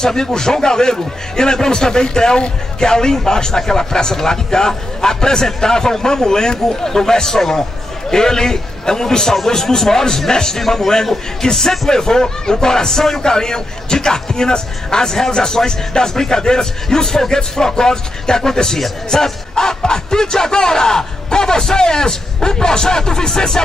nosso amigo João Galego. E lembramos também, Theo, que ali embaixo, naquela praça do lado de cá, apresentava o Mamulengo do Mestre Solon. Ele é um dos saudosos, dos maiores mestres de Mamulengo, que sempre levou o coração e o carinho de Carpinas às realizações das brincadeiras e os foguetes flocólicos que acontecia. Certo? A partir de agora, com vocês, o projeto Vicência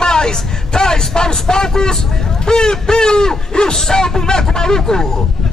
Mais traz para os palcos Bibi e o seu boneco maluco.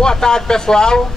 Boa tarde, pessoal.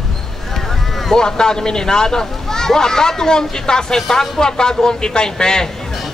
Boa tarde, meninada. Boa tarde o homem que está sentado, boa tarde o homem que está em pé.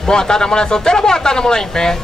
Boa tarde a mulher solteira, boa tarde a mulher em pé.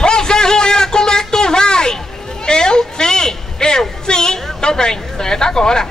Ô Ruela, como é que tu vai? Eu sim, eu sim, tô bem, certo agora.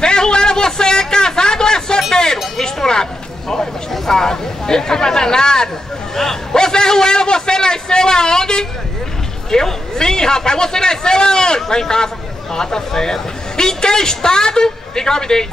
Ruela, você é casado ou é solteiro? Misturado. Olha, misturado. Ele tá mais danado. Ô Ruela, você nasceu aonde? Eu? Sim, rapaz, você nasceu aonde? Lá em casa. Ah, tá certo. Em que estado de gravidez?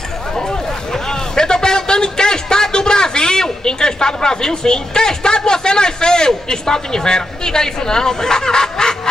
Eu tô perguntando em que estado do Brasil. Em que estado do Brasil, sim. Em que estado você nasceu? Estado de Nivera. Diga isso não, rapaz.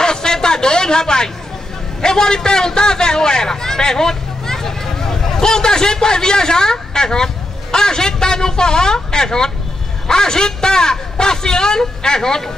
Você tá doido, rapaz? Eu vou lhe perguntar, Zé Ruela. Pergunta. Quando a gente vai viajar, é junto. A gente tá no forró, é junto. A gente tá passeando, é junto.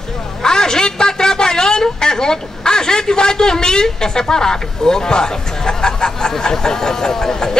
A gente tá trabalhando, é junto. A gente vai dormir, é separado. Opa!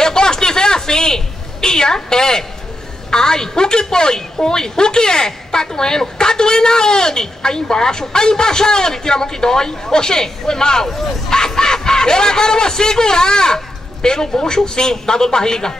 Eu gosto de ver assim. Ia, é. Ai, o que foi? Ui, o que é? Tá doendo. Tá doendo aonde? Aí embaixo. Aí embaixo aonde? Tira a mão que dói. Oxê, foi mal. Eu agora vou segurar. Pelo bucho, sim, dá dor de barriga.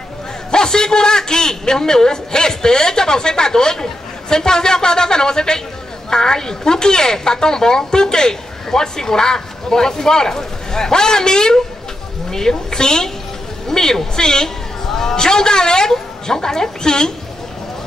Vou segurar aqui, mesmo meu ovo. Respeita, você tá doido? Você não pode ver uma coisa dessa não, você tem... Ai, o que é? Tá tão bom. Por quê? Pode segurar? Vamos embora. Olha, Miro. Miro, sim. Miro, sim. João Galego. João Galego, sim.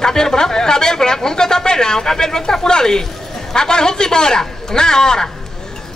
Cabelo branco, cabelo branco. Vamos cantar pelão. Cabelo branco tá por ali. Agora vamos embora. Na hora.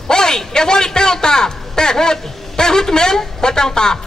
Oi, eu vou lhe perguntar. Pergunte. Pergunte mesmo? Vou perguntar.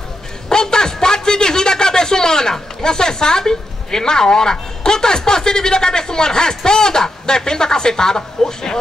Quantas partes se divide a cabeça humana? Você sabe? Na hora. Quantas partes se divide a cabeça humana? Responda! Depende da cacetada. Oxê.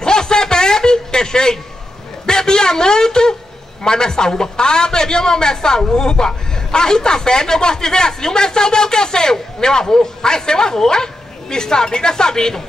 Você bebe? Deixei. Bebia muito? Mas Messaúba. Ah, bebia uma Messaúba. A Rita Febre, eu gosto de ver assim. O Messaúba é o que é seu? Meu avô. Ah, é seu avô, é? Sabido é sabido.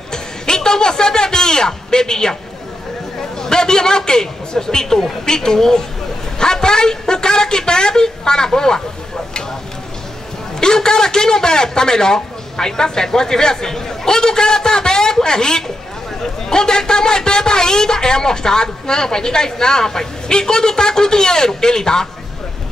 Então você bebia? Bebia. Bebia mais o quê? Pitu. Pitu. Rapaz, o cara que bebe, tá na boa. E o cara que não bebe, tá melhor. Aí tá certo, gosto de ver assim. Quando o cara tá bebo, é rico. Quando ele tá mais bebo ainda, é amostrado. Não, rapaz, diga isso não, rapaz. E quando tá com dinheiro, ele dá.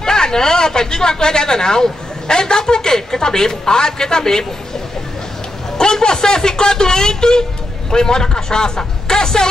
Ah, não, rapaz, diga uma coisa dessa não. Ele dá por quê? Porque tá bebo. Ah, porque tá bebo. Quando você ficou doente, foi embora a cachaça.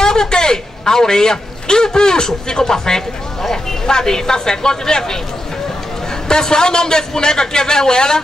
Logo o quê? A orelha. E o bucho? Ficou pra frente. É, tá bem, tá certo, gosto de ver assim. Pessoal, o nome desse boneco aqui é Verruela.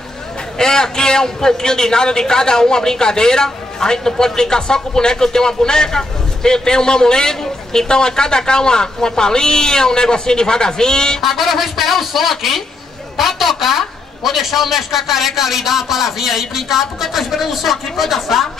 É, aqui é um pouquinho de nada de cada um, a brincadeira. A gente não pode brincar só com o boneco. Eu tenho uma boneca, eu tenho um mamulengo. Então é cada cá uma, uma palinha, um negocinho devagarzinho. Agora eu vou esperar o som aqui pra tocar. Vou deixar o mestre cacareca ali dar uma palavrinha aí, brincar, porque eu tô esperando o som aqui pra eu dançar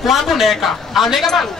com a boneca. A nega maluca.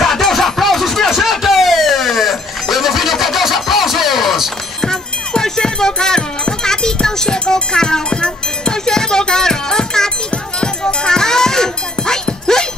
Cadê os aplausos, minha gente? Eu não vi, cadê os aplausos? Foi chegou Carol, O capitão chegou, Carol. foi chegou Carol. O capitão chegou, Ai, Carol. ai, ai,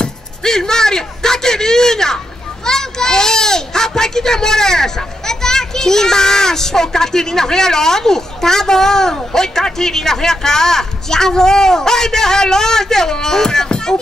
Ismária, Caterina. Foi o quê? Rapaz, que demora é essa? eu tô aqui embaixo. Ô, Caterina, venha logo. Tá bom, Oi, Caterina, venha cá. já vou. Ai, meu relógio deu hora. O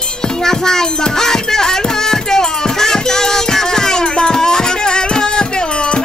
vai embora. Ai, meu relógio deu hora. Catarina vai Ai, embora. meu relógio deu hora.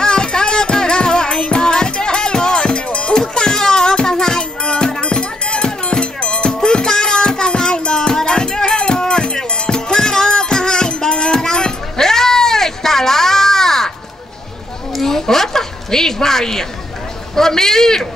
Opa! Viz Maria! Ô Miro!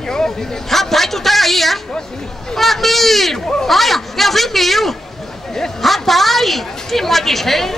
Rapaz, tu tá aí, é? Ô Miro! Olha, eu vi mil! Rapaz! Que modo de gente!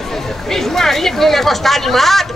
Viz Maria, que o negócio tá animado!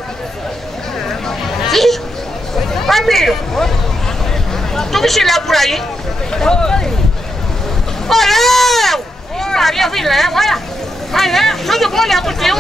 Viz? Ô Miro! Tu me por aí? Ô Léo! Viz Maria, eu vi Léo, olha! Mas Léo, tudo bom, Léo, contigo?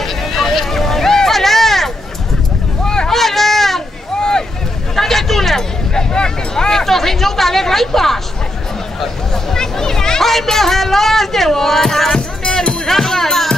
Cadê tu, Léo? Então vindo João da Alegre lá embaixo. Ai, meu relógio deu hora. Primeiro, já.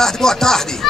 Tarde, boa tarde.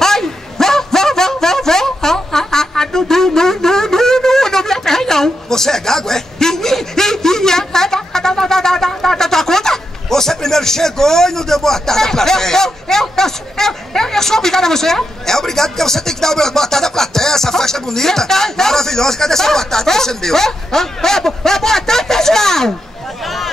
Ai! Vó, vó, vó, vó, vó! Ah, ah, ah, ah, Não, não, não, não, não, não, não me aperre não! Você é gago, é? E, e, e, e, é da, tua conta? Você primeiro chegou e não deu boa tarde à Eu, plateia. eu, eu, eu, eu, eu sou obrigado a você? É obrigado porque você tem que dar uma boa tarde à plateia, essa festa bonita, É, é, é. maravilhosa. Cadê essa boa tarde que você me deu? Ah, ah, ah, ah, Boa tarde, pessoal!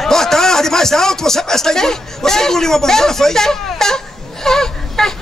Boa tarde, mais alto, você parece que tá. Você engoliu uma banana, foi?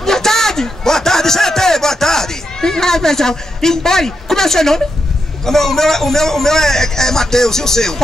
Boa tarde! Boa tarde, gente, boa tarde. Ai, pessoal, e boy, como é o seu nome? O meu, o meu, é- o meu, o meu é, é Matheus, e o seu?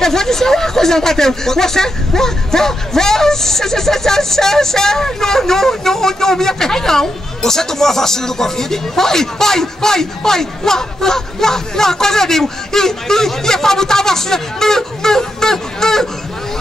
Eu vou dizer uma coisa, Matheus. Você, vo, vo, você, você, você, você, não, não, não, não me aperre, não. Você tomou a vacina do Covid? Oi, oi, oi, oi, uma, uma, uma, uma coisa eu digo, e, e, e é pra botar a vacina no, no, no, no,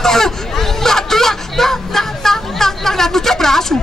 no, na tua, na, na, na, no teu braço.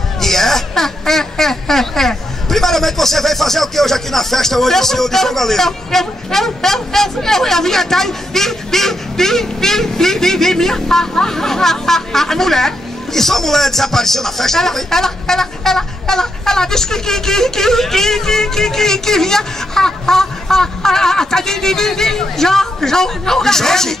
E é? É, é, é, é, é. Primeiramente, você veio fazer o que hoje aqui na festa hoje, senhor de João Galego? Eu, eu, eu, eu, eu, eu, eu vim atrás de, de, de, de, de, de, de minha a, a, a, a, a mulher. E sua mulher desapareceu na festa Ela, também? ela, ela, ela, ela, ela disse que, que, que, que, que, que, que, que, que vinha a, a, a, a, atrás de, de, de, de João, João, João De Jorge?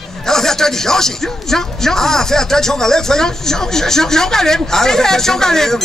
Ela veio atrás de Jorge? João, João, Ah, veio atrás de João Galego, foi? João, João, João, João Galego. Ah, Quem é João Galego?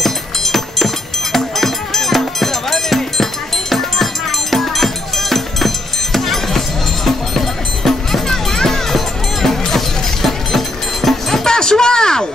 Pessoal,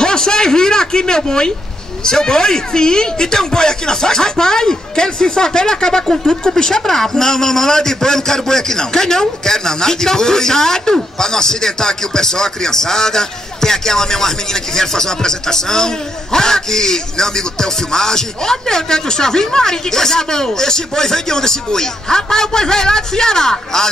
vocês viram aqui meu boi? Seu boi? Sim. E tem um boi aqui na festa? Rapaz, que ele se soltar, ele acaba com tudo, que o bicho é brabo. Não, não, não, nada de boi, eu não quero boi aqui não. Quer não? Quero não, nada de Então, boi. cuidado. Pra não acidentar aqui o pessoal, a criançada. Tem aqui uma, umas meninas que vieram fazer uma apresentação. Tem aqui meu amigo Theo Filmagem. Oh, meu Deus do céu, vem Mari, que Esse, coisa boa. esse boi veio de onde esse boi? Rapaz, o boi veio lá do Ceará. Ah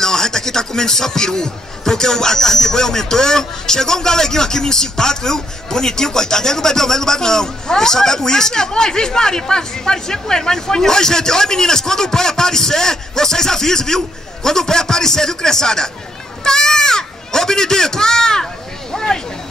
não, a gente aqui tá comendo só peru. Porque a carne de boi aumentou. Chegou um galeguinho aqui, menino simpático, viu? Bonitinho, coitado. Ele não bebeu, mas não bebe não. Ele só bebe uísque. Meu boi, viu Mari, parecia com ele, mas não foi não. Oi, gente, oi meninas, quando o boi aparecer, vocês avisam, viu? Quando o boi aparecer, viu, criançada? Tá! Ô, Benedito! Oi.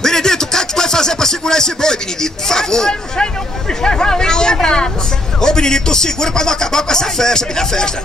Benedito, o que é que tu vai fazer pra segurar esse boi, Benedito? Por favor. Eu não sei não, o bicho é valente é brabo. Ô, Benedito, tu segura pra não acabar com essa festa, minha festa.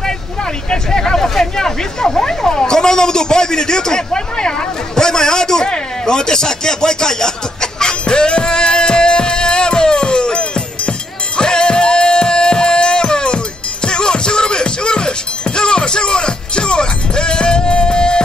Chegar, você eu vou embora. Como é o nome do boi, Benedito? É boi maiado. Boi maiado? É. Pronto, esse aqui é boi calhado. Segura, segura o bicho, segura o bicho! Segura, segura, segura!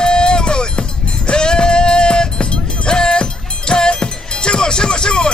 Segura, segura!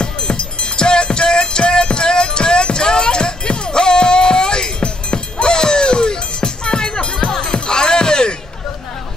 Tchê, tchê, tchê, tchê, tchê, tchê, tchê! Oi! Ui! Aê!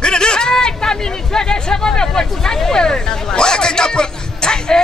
Benedito! Eita, menino, cheguei, chegou meu boi, cuidado com ele. Olha quem tá por...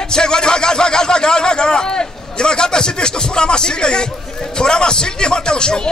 Chegou devagar, devagar, devagar, devagar. Devagar pra esse bicho não furar macilho aí. Furar macilho e desmanter o chão.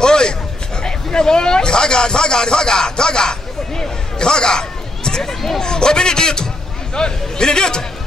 Oi. Devagar, devagar, devagar, devagar. Devagar. Ô Benedito. Benedito.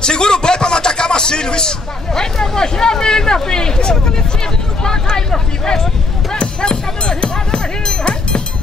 Segura o boi pra não atacar macilho, isso. Vai pra você, amigo, meu filho. Segura no placa aí, meu filho. Vai, vai, vai, o.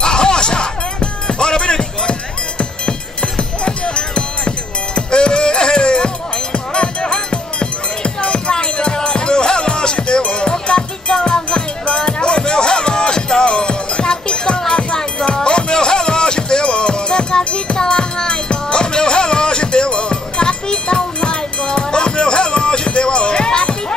Arrocha. Bora. Meu relógio deu hora. O capitão lá vai embora. O meu relógio da hora.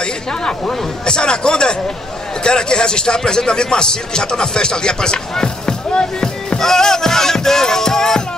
Que, que bicho é esse aí? Essa anaconda é? Eu quero aqui registrar a presença do amigo Marcelo, que já tá na festa ali, aparecendo. O relógio deu hora.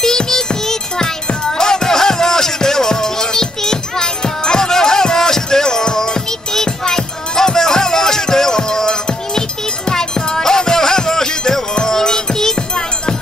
Pinitito vai embora. O meu relógio deu hora. Pinitito vai O embora. meu relógio deu hora. Pinitito vai embora. O meu relógio deu hora. Pinitito vai embora. O meu relógio deu hora. Pinitito vai embora.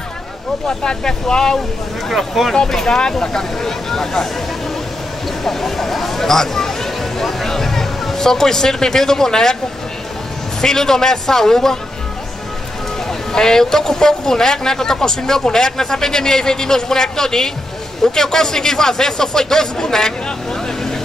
Ô, boa tarde, pessoal. Muito obrigado. Nada. Sou conhecido Bebê do Boneco, filho do mestre Saúba. É, eu tô com pouco boneco, né? Que eu tô construindo meu boneco. Nessa pandemia aí vendi meus bonecos todinho. O que eu consegui fazer só foi 12 bonecos.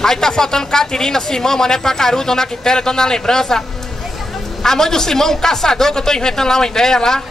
Aí tá faltando Catirina, Simão, Mané Pacaru, Dona Quitéria, Dona Lembrança. A mãe do Simão, um caçador, que eu tô inventando lá uma ideia lá.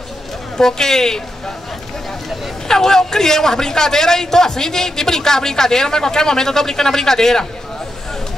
Porque eu, eu criei umas brincadeiras e tô afim de, de brincar as brincadeiras, mas a qualquer momento eu tô brincando a brincadeira.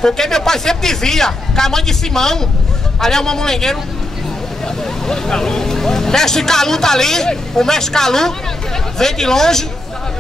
Porque meu pai sempre dizia que a mãe de Simão, ali é o mamulengueiro. Mestre Calu tá ali, o mestre Calu veio de longe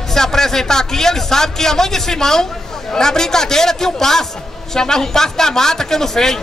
se apresentar aqui, ele sabe que a mãe de Simão, na brincadeira, tinha um passo, chamava o passo da mata, que eu não sei.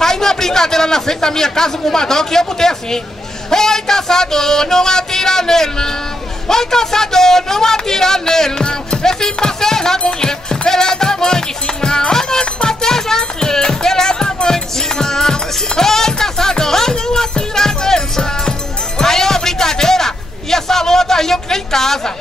Aí na brincadeira na frente da minha casa com o Madoc, eu botei assim. Oi caçador, não atira nele não. Oi caçador, não atira nele não. Esse passeio já conheço, ele é da mãe de Simão. Oi, esse passeio já conheço, ele é da mãe de Simão. Oi caçador, não atira nele não. Aí é uma brincadeira, e essa lua daí eu criei em casa.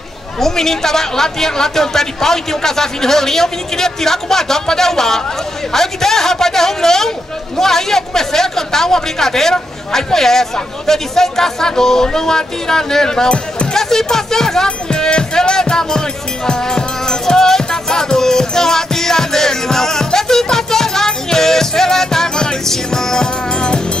O menino tava, lá, tinha, lá tem um pé de pau e tinha um casalzinho de rolinha, o menino queria tirar com o badoc pra derrubar. Aí eu disse, é, rapaz, derruba não. não. Aí eu comecei a cantar uma brincadeira, aí foi essa. Eu disse, ei caçador, não atira nele não. Que esse passeio já conheço, ele é da mãe Simão. Oi caçador, não atira nele não. Esse passeio já conheço, ele é da mãe Simão.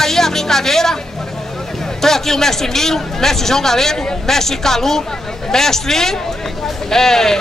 Aí a brincadeira, Tô aqui o mestre Miro, mestre João Galego, mestre Calu, mestre é,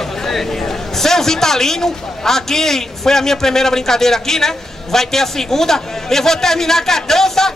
Seu Vitalino. Aqui foi a minha primeira brincadeira aqui, né? Vai ter a segunda. Eu vou terminar com a dança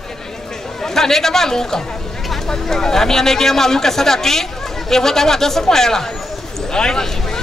da nega maluca. A minha neguinha maluca, essa daqui, eu vou dar uma dança com ela.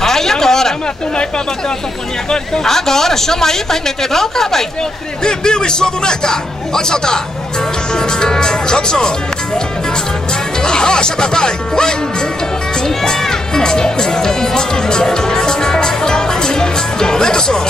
Aí agora. Chama a turma aí pra bater uma sanfoninha agora, então. Agora, chama aí pra meter bronca, rapaz. Bibiu e sua boneca. Pode soltar. Solta o som. Arrocha, papai. Ui. Aumenta o som.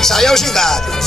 Isso aí é o gingado. Tá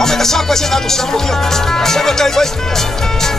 Aumenta só a coisinha lá do som um pouquinho. Chega botar aí, vai.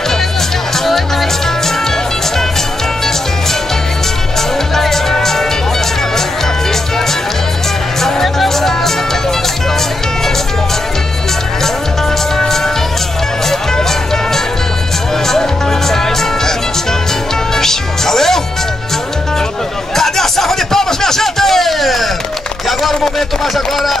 Mais agora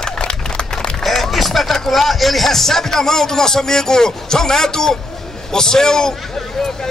é espetacular. Ele recebe da mão do nosso amigo João Neto o seu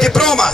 diploma.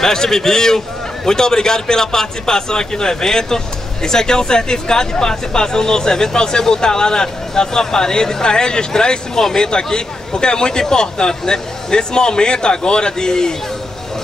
Mestre Bibiu, muito obrigado pela participação aqui no evento. Isso aqui é um certificado de participação no nosso evento para você botar lá na, na sua parede para registrar esse momento aqui, porque é muito importante, né? Nesse momento agora de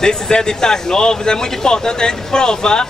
desses editais novos, é muito importante a gente provar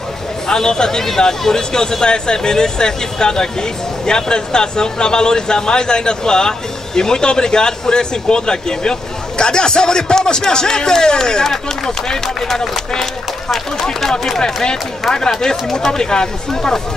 a nossa atividade. Por isso que você está recebendo esse certificado aqui e a apresentação para valorizar mais ainda a sua arte E muito obrigado por esse encontro aqui, viu? Cadê a salva de palmas, minha Valeu, gente? Obrigado a todos vocês, obrigado a vocês, a todos que estão aqui presentes. Agradeço e muito obrigado, no fundo do coração.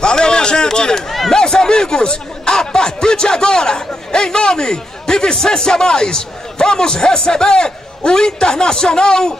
Valeu, minha gente! bora. Meus amigos, a partir de agora, em nome de Vicência Mais, vamos receber o Internacional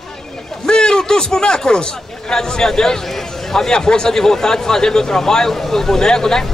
Miro dos Bonecos. agradecer a Deus a minha força de vontade de fazer meu trabalho com os bonecos, né?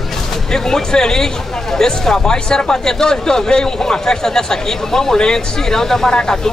Fico muito feliz desse trabalho. Isso era para ter dois, dois meses, uma festa dessa aqui, do Mamulengo, Ciranda, Maracatu.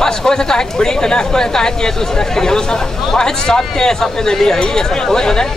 As coisas que a gente brinca, né? As coisas que a gente reduz das crianças. Mas a gente sabe que tem essa pandemia aí, essa coisa, né?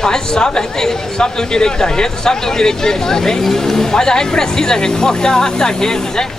A gente sabe, a gente sabe dos direitos da gente, sabe dos direitos deles também. Mas a gente precisa, gente, mostrar a arte da gente, né?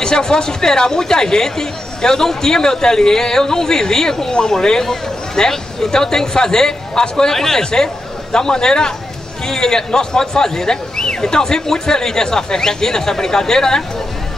E se eu fosse esperar muita gente, eu não tinha meu ateliê, eu não vivia como um amulengo, né? Então eu tenho que fazer as coisas acontecer da maneira que nós podemos fazer, né? Então eu fico muito feliz dessa festa aqui, dessa brincadeira, né?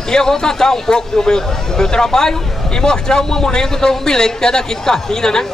E eu vou cantar um pouco do meu, do meu trabalho e mostrar o mamulengo do Novo Milênio, que é daqui de Carpina, né?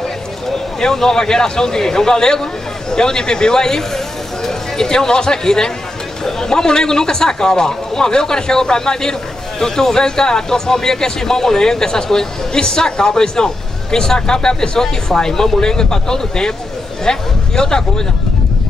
Tem uma nova geração de João Galego, tem um de Bibiu aí, e tem o nosso aqui, né? O mamulengo nunca se acaba. Uma vez o cara chegou pra mim, mas viram, tu, tu veio com a tua família com esses mamulengos, essas coisas. Isso acaba. Disse, não, quem se acaba é a pessoa que faz. Mamulengo é pra todo tempo, né? E outra coisa,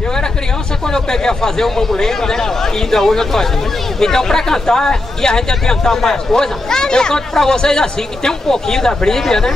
eu era criança quando eu peguei a fazer o mamulengo, né? E ainda hoje eu tô assim. Então pra cantar e a gente adiantar mais coisas, eu canto pra vocês assim, que tem um pouquinho da Bíblia, né?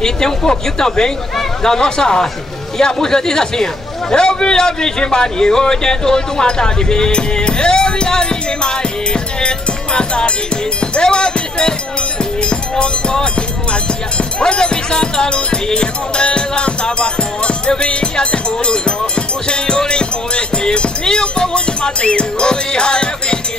E tem um pouquinho também da nossa arte. E a música diz assim, ó. Eu vi a Virgem Maria hoje dentro de uma tarde. Eu vi a Virgem Maria dentro uma tarde vir. Eu avisei um menino quando forte numa dia. Quando eu vi Santa Luzia, quando ela andava só. Eu vi até Corujó, o Senhor lhe converteu. E o povo de Mateus, o Israel fez de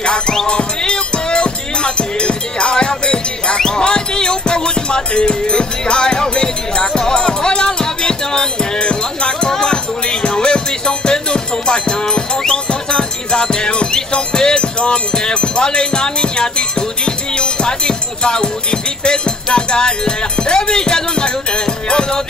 Jacó. E o povo de Mateus, de Israel fez de Jacó. Mas e o povo de Mateus, de Israel fez de Jacó. Olha lá, Daniel, lá na cova do leão. Eu vi São Pedro, São Baixão, São Tonton, Santa Isabel. Vi São Pedro, São Miguel. Falei na minha atitude, vi um padre com saúde. Vi Pedro na Galileia. Eu vi Jesus na Judéia. Eu não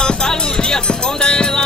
Santa Luzia quando ela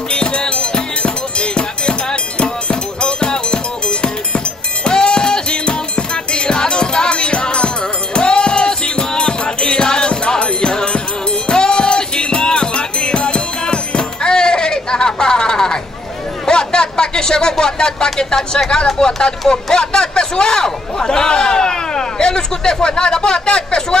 chegou, boa tarde pra quem tá de chegada, boa tarde, povo. Boa tarde, pessoal! Boa tarde. Eu não escutei foi nada, boa tarde, pessoal!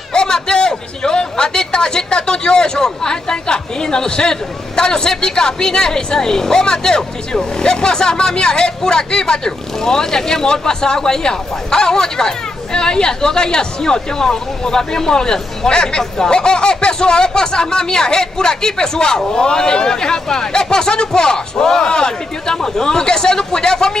Ô, Matheus! Sim, senhor. A gente tá, a gente tá onde hoje, homem? A gente tá em Carpina, no centro. Tá no centro de Capim, É né? isso aí. Ô, Matheus! Sim, senhor. Eu posso armar minha rede por aqui, Matheus? Onde aqui é mole passar água aí, rapaz. Aonde, vai? É aí, logo aí assim, ó, tem uma, um lugar bem mole, mole É, aqui pra ô, ô, ô, pessoal, posso armar minha rede por aqui, pessoal? Pode, rapaz. Eu posso ou não posso? Pode, pediu tá mandando. Porque se eu não puder, eu vou me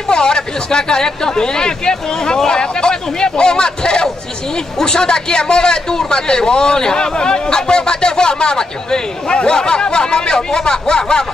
embora, pessoal. os cacarecos também. Aqui é bom, rapaz. Até pra dormir é bom. Ô, Matheus! Sim, sim. O chão daqui é mole ou é duro, Matheus? Mole, rapaz. Rapaz, Matheus, vou armar, Matheus. Vem. Vou armar, vou armar meu, vou armar, vou armar.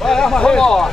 Vamos embora.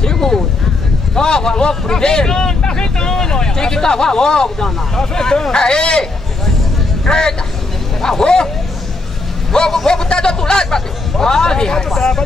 Segura. Cava logo primeiro. Ventando, tá ventando, olha. Tem que cavar logo, danado. Aê! Eita! Ah, vou! Vou, botar do outro lado, Matheus. Cave, rapaz.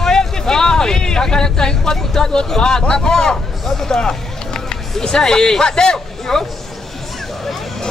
Olha ele disse que Cave. podia. Cacareco tá rindo, pode botar do outro lado. Tá bom. Isso aí. Matheus!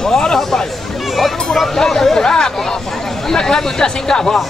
Bora, rapaz. Bota no buraco Tá no buraco. Como é que vai botar sem cavar?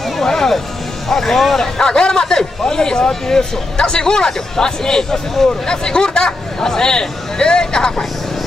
Agora. Agora, Matheus! Pode isso. Tá seguro, Matheus? Tá sim. Tá seguro. Tá seguro, tá? Tá certo. Eita, rapaz!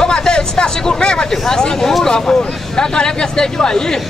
Ô, Matheus, você tá seguro mesmo, Matheus? Tá seguro, rapaz. Cacareco já se deitou aí.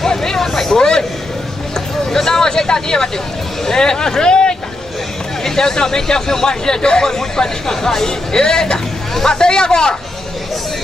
Foi mesmo, rapaz? Foi. Deixa eu dar uma ajeitadinha, Matheus. É. Ajeita. E Deus também a filmagem, diretor foi muito pra descansar aí. Eita! Matheus, e agora?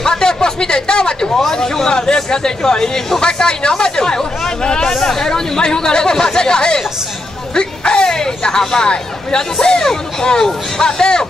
Matheus, posso me deitar, Matheus? Pode, João Galego já deitou aí. Não vai cair não, Matheus? Vai, ô. Era onde mais João Eu Galego vou fazer carreira. Eita, rapaz! Cuidado com o. Mateus,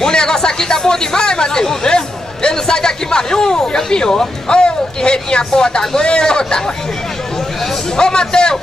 o negócio aqui tá bom demais, Mateus. Vamos ver? Ele não sai daqui mais nunca. Fica pior. Oh, que redinha boa da gota. Ô, Mateus,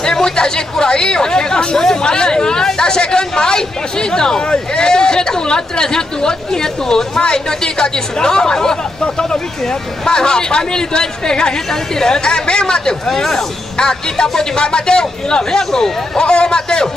tem muita gente por aí, ó. Tá chegando muito mais ainda. Tá chegando mais. Assim então, é 200 de um lado, 300 do outro, 500 do outro. Mas não diga disso não, mas, Total da 1.500. mas A rapaz. milidade de despejar a gente ali direto. É mesmo, Mateus? Então, Aqui tá bom demais, Mateus. e lá vem a. Ô, ô, Mateus.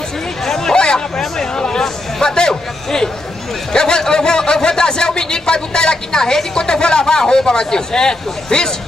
Olha, É amanhã lá. Mateus. Sim, Eu vou, eu, vou, eu vou trazer o menino pra botar ele aqui na rede enquanto eu vou lavar a roupa, Mateus. certo. Isso?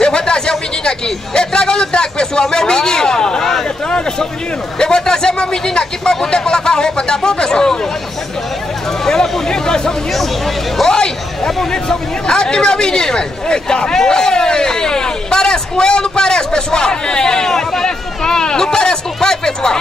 Eu vou trazer o menino aqui. Eu trago ou não trago, pessoal? Meu menino. Traga, traga, seu menino. Eu vou trazer meu menino aqui pra botar pra lavar a roupa, tá bom, pessoal? Ele é bonito, é seu menino. Oi! É bonito, seu menino. Aqui meu menino, velho. Eita, Ei, Parece com eu ou não parece, pessoal? É, parece com o pai. Não parece com o pai, pessoal?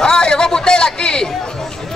Ai, eu vou botar.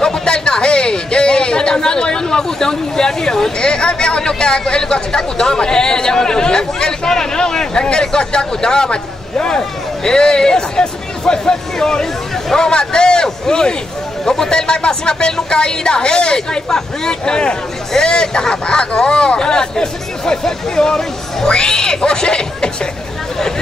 Vou botar ele na rede. Tá Eita. danado olhando o algodão de um pé adiante. É, meu, não quer, ele gosta de algodão, mas É, ele é algodão. É porque ele, não, é. é que ele gosta de algodão, mas É. Eita. Esse, esse menino foi feito pior, hein? Ô, Matheus. Oi. Vou botar ele mais pra cima pra ele não cair da rede. Cair pra frente, É. Eita, rapaz, agora. Esse menino foi feito pior, hein? Ui, Oxê.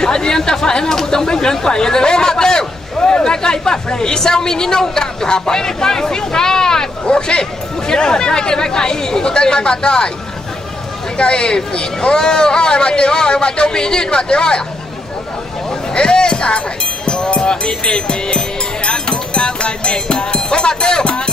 Adriano tá fazendo um algodão bem grande pra ele. Ele Ô, vai, Matheus. ele vai cair pra frente. Isso é um menino ou um gato, rapaz? Ele parecia um gato. Oxê. Puxa ele pra trás que ele vai cair. Botar ele mais pra trás. Fica aí, filho. Ô, olha, Matheus, olha, eu matei o menino, Matheus, olha. Eita, rapaz. Corre, bebê, a cuca vai pegar. Ô, Matheus.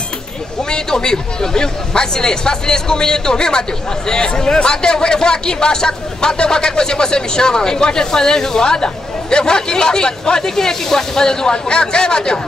O menino dormiu. Dormiu? Faz silêncio, faz silêncio que o menino dormiu, Matheus. Tá certo. Matheus, eu vou aqui embaixo. Matheus, qualquer coisa você me chama, Quem gosta de fazer zoada? Eu vou aqui embaixo. Pode quem é que gosta de fazer zoada? É quem, Matheus?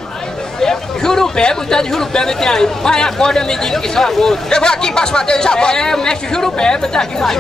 Jurupé, botar de Jurupé tem aí. Vai acorda menino que só agosto. Eu vou aqui embaixo, Matheus, já volto. É, o mestre Jurupé, botar aqui mais.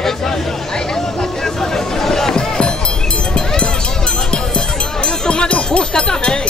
E o turma do Fusca também.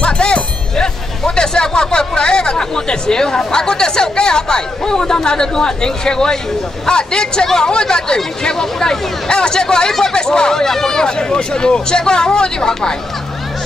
Matheus, É, aconteceu alguma coisa por aí, Matheus? Aconteceu, rapaz. Aconteceu o quê, rapaz? Foi uma danada de uma dengue que chegou aí. A Dick chegou aonde, Matheus? Chegou por aí. Ela chegou aí, foi, pessoal? Foi, aí. Chegou, chegou. Chegou aonde, rapaz?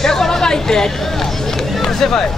Chegou logo aí perto. Você vai?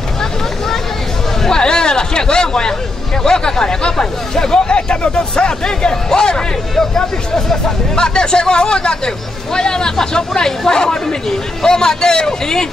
Ué, ela chegou, mulher. Chegou, cacareca, ó, pai. Chegou. Eita, meu Deus do céu, diga. Oi. Eu quero a distância dessa dele. Matheus chegou aonde, Matheus? Olha, ela passou por aí, foi embora do menino. Ô, Matheus. Sim,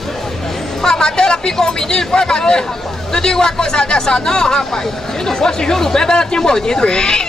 Mas Matheus, ela picou o menino, foi, Matheus? Não diga uma coisa dessa não, rapaz. se não fosse Jurupé, ela tinha mordido ele.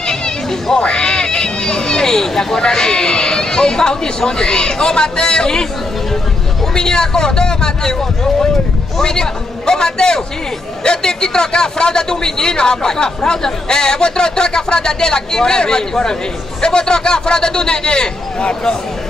Oi. Ei, agora ali. Foi o carro de som de vez. Ô, Matheus! O menino acordou, Matheus! O menino... Ô, Matheus! Sim. Eu tenho que trocar a fralda do menino, rapaz! Trocar a fralda? É, eu vou tro trocar a fralda dele aqui Bora mesmo, ver, Matheus! bora ver. Eu vou trocar a fralda do neném! Agora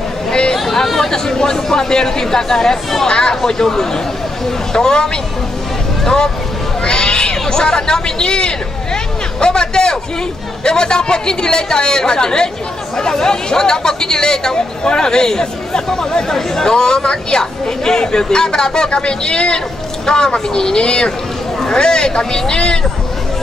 se pôs no pandeiro de cacareco, Ah. acordou o menino. Tome! Tome! Não chora não, menino! Ô, Matheus! Sim. Eu vou dar um pouquinho de leite a ele, Vai dar Matheus! leite? Vai dar leite? Vou dar um pouquinho de leite. Bora ver. Toma leite aí? Toma aqui, ó! Ei, meu Deus. Abra a boca, menino! Toma, menininho! Eita, menino!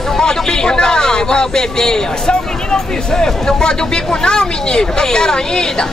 Não morde o bico não! Igual o bebê, ó. Você é um menino ou um bezerro? Não morde o bico não, menino! Eu quero ainda!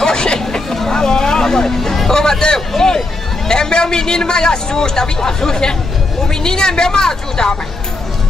Vai. Ô, Matheus! Oi. É meu menino, mas assusta, viu? Assusta, é? O menino é meu, mas assusta, rapaz!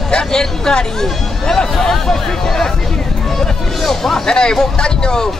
Trata ele com carinho. É ele foi filho, é filho, ele é filho meu pai. Pera aí, vou botar de novo!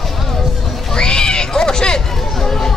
Oxê!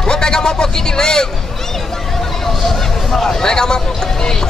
Vou pegar mais um pouquinho de leite! Pegar mais um pouquinho!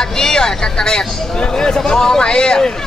Aqui, ó, cacareca! Beleza, vai Toma tomar aí. leite.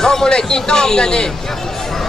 Toma o leitinho, toma, Ih.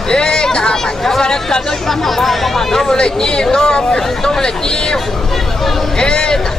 Eita, rapaz. O cacareco tá doido pra mamar. Toma o leitinho, toma, toma o leitinho. Eita.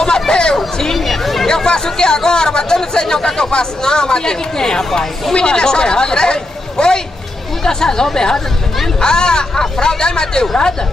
Ô, Matheus, Sim, eu faço o que agora, Matheus? Eu não sei não o que, é que eu faço não, O que é que Matheus. tem, rapaz? O menino é errado, direto. Oi? Tudo essas obras erradas do menino. Ah, a fralda aí, Matheus. Fralda?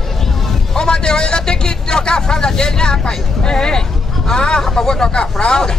Ô, Matheus, eu tenho que trocar a fralda dele, né, rapaz? É, é. Ah, rapaz, vou trocar a fralda.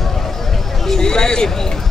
Isso.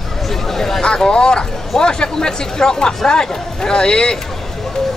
Agora. Poxa, como é que se troca uma fralda? Pera aí.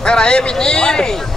Pera aí, menino.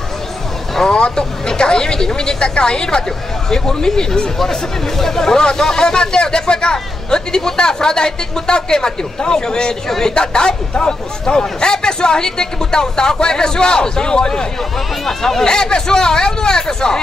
Pronto. Vem cair, menino. O menino tá caindo, Matheus. segura o menino. Agora esse menino Pronto. Ô, ô, Matheus, depois a- Antes de botar a fralda, a gente tem que botar o quê, Matheus? Deixa eu ver, deixa eu ver. Botar talco? talcos. É, pessoal, a gente tem que botar um talco, é, pessoal? Pra menino. É, pessoal, é ou não é, pessoal? É,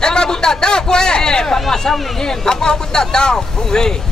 É, É pra botar talco, é, é? pra não assar o menino. Ah, vamos botar talco. Vamos ver.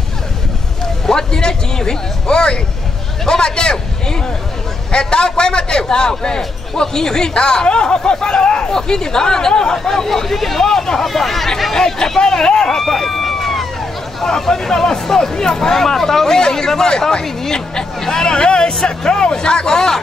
Bota direitinho, viu? Oi. Ô, Matheus, Sim, é talco, é, Matheus? tá, é. Um pouquinho, viu? Tá. Ah, rapaz, para lá! Um pouquinho de nada, lá, né? rapaz, um pouquinho de nota, rapaz! Eita, para lá, rapaz! Ah, rapaz, me dá lá sozinho, rapaz! Vai matar o menino, vai matar o menino! Pera aí, esse é cão, esse é Agora.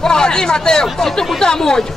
Pode ir, Matheus. Se tu botar muito.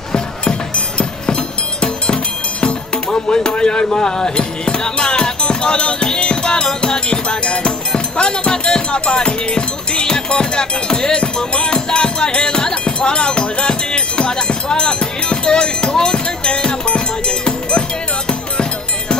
Mamãe vai armar a rede, amarra com cordãozinho, balança devagarinho. Não bater na parede, tu vinha acordar com sede, mamãe dá água gelada, fala a voz abençoada, fala filho, dois tudo, quem tem a mamãe deitou.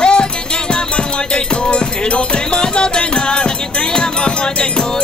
Oi, quem tem a mamãe deitou, quem não tem mãe não tem nada, quem tem a mamãe deitou.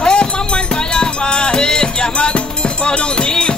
Ô mamãe vai armar a rede, armar com um cordãozinho,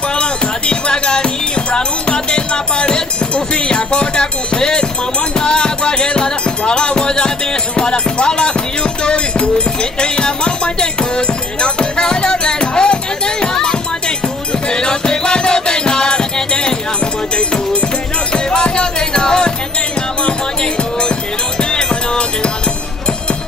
não bater na parede. O filho acorda com sede, mamãe dá água gelada, fala voz abençoada, fala filho do estudo, quem tem a mamãe tem tudo, quem não tem não tem nada. Quem tem a mamãe tem tudo, quem não tem não tem nada, quem tem a mamãe tem tudo, quem não tem não tem nada. Quem tem a mamãe tem tudo, quem não tem não tem nada.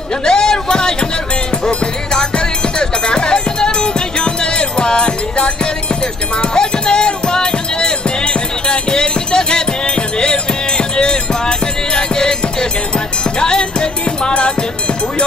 Janeiro vai, janeiro vem.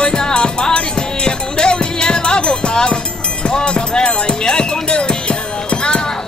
Olhar, aparecia. Quando eu ia, ela voltava. Volta vela e é quando eu ia, ela voltava.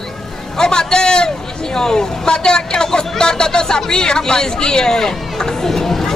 Ah. Ô, Matheus. Sim, senhor. Matheus aqui é o consultório do Doutor Sapinho, rapaz. Diz que é.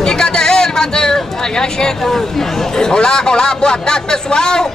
E cadê ele, Matheus? Tá já chegando. Olá, olá, boa tarde, pessoal.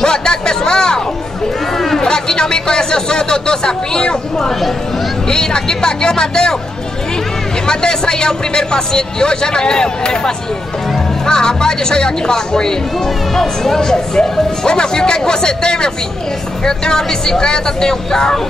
Boa tarde, pessoal. Pra quem não me conhece, eu sou o Doutor Sapinho. E daqui pra aqui, ô, Matheus. E, Matheus, esse aí é o primeiro paciente de hoje, é, É, o primeiro paciente. Ah, rapaz, deixa eu ir aqui falar com ele. Ô, meu filho, o que é que você tem, meu filho? Eu tenho uma bicicleta, tenho um carro.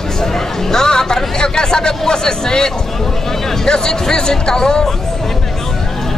Não, rapaz, eu quero saber o que você sente. Eu sinto frio, sinto calor.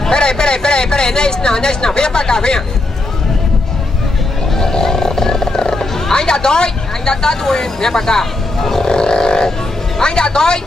Peraí, peraí, peraí, peraí, não é isso não, não é isso não. Venha pra cá, venha. Ainda dói? Ainda tá doendo. Vem pra cá. Ainda dói?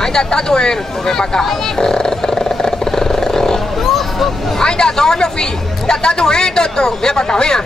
Ainda tá doendo. Vem pra cá. Ainda dói, meu filho? Ainda tá doendo, doutor? Vem pra cá, venha.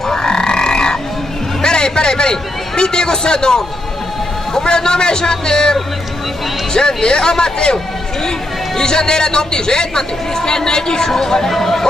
Peraí, peraí, peraí. Me diga o seu nome. O meu nome é Janeiro. Janeiro? Ô, Matheus. Sim, E janeiro é nome de gente, Matheus? que é de chuva?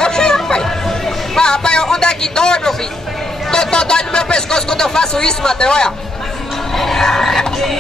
Oxe, rapaz. Mas rapaz, onde é que dói, meu filho? Tô, tô dói no meu pescoço quando eu faço isso, Mateus, olha.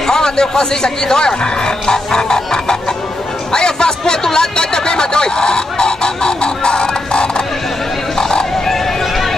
Ó, Mateus, eu faço isso aqui, dói, ó. Aí eu faço pro outro lado, dói também, Mateus.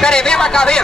Pera aí, vem pra cá, vem.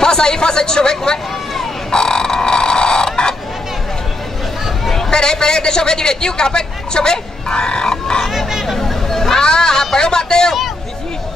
Faça aí, faça aí, deixa eu ver como é. Pera aí, pera aí, deixa eu ver direitinho, rapaz. Deixa eu ver. Ah, rapaz, eu Mateus.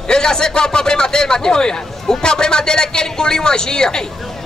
Eu já sei qual é o problema dele, rapaz. O problema dele é que ele engoliu uma gia.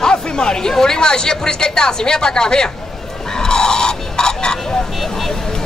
Ave Maria. Engoliu uma gia, por isso que ele tá assim. Venha pra cá, venha.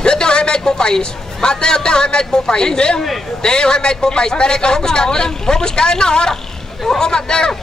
Eu tenho um remédio bom pra isso. Mateus, eu tenho um remédio bom pra Tem isso. mesmo? Tem um remédio bom pra isso. Pera aí que eu vou buscar aqui. Vou buscar ele na hora. Ô, ô Mateus.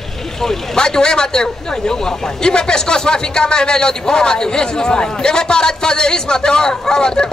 Vai doer, Mateus? Não, não, rapaz. E meu pescoço vai ficar mais melhor de boa, Mateus? vê se não vai. Eu vou parar de fazer isso, Mateus. Ó, ó, Mateus.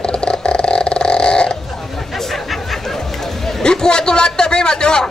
E pro outro lado também, Mateus. ó.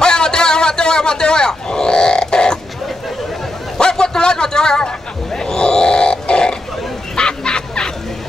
Olha, Mateus, olha, Mateus, olha, Mateus, olha. Lado.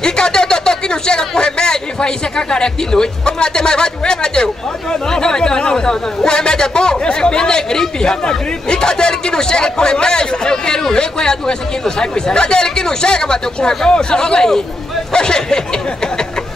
E cadê o doutor que não chega com remédio? Faz isso é cacareco de noite. Ô, mas vai doer, Mateus? Vai doer não, Não, vai não, doer não, não, não. O remédio é bom? Esse É bem gripe, é rapaz. gripe. E cadê ele que não chega com remédio? Eu quero ver qual é a doença que não sai com isso aí. Cadê ele que não chega, Mateus, com remédio? Chegou, logo aí.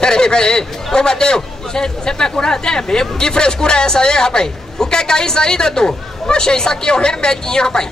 Peraí, peraí. Ô, Mateus, Você, você vai curar até mesmo. que frescura é essa aí, rapaz? O que é que é isso aí, doutor? Poxa, isso aqui é um remedinho, rapaz.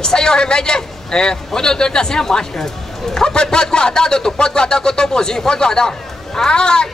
Isso aí é um remédio, é? É. O doutor tá sem a máscara. Rapaz, pode guardar, doutor. Pode guardar que eu tô bonzinho. Pode guardar. Ai.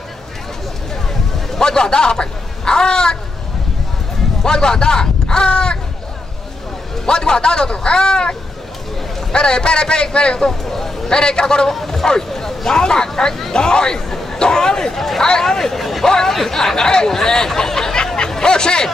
Pode guardar, rapaz. Ai. Pode guardar. Ai. Pode guardar, doutor. Ai. Pera aí, pera aí, pera aí, pera aí. Pera aí que agora eu vou... Oi. Dale, dale, ai. dale, Ai. dale. Oxê!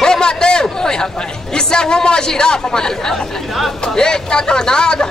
Ô, Mateus! Oi, rapaz. Isso é uma girafa, Mateus! Eita danada!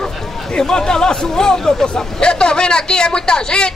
Irmã tá lá suando, doutor Sapo. Eu tô vendo aqui, é muita gente!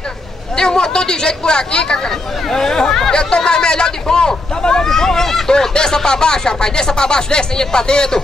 Tem um montão de gente por aqui, cara! É, rapaz. Eu tô mais melhor de bom! Tá melhor de bom, é? Tô, desça pra baixo, rapaz! Desça pra baixo, desça e entra pra dentro!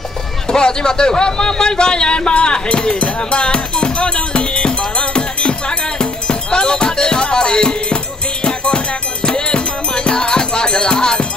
Boazinho, Mateus! Ô, mamãe vai amarreira, mas com cordãozinho, balança devagarinho. Falou bater na parede. O filho acorda com cedo, mamãe Tá água gelada!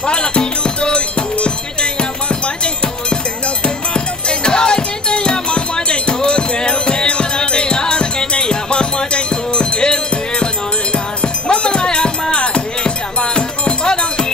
Fala filho dois, tudo. Quem tem a mamãe tem tudo. Quem não tem mãe não tem nada. Quem tem a mamãe tem tudo. Quem não tem mas não tem nada. Quem tem a mamãe tem tudo. Quem não tem mas não tem nada. Mamãe amarre, se amarra com cordãozinho.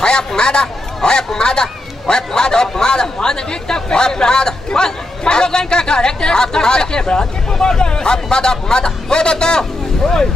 Olha a pomada! Olha a pomada! Olha a pomada, olha a pomada! Manda, quem que tá com Olha a pomada. Vai, vai jogar em cacareca, que tá com o pé pomada. quebrado. Que pomada Olha a pomada, olha a pomada! Ô, doutor! Oi.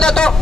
Doutor!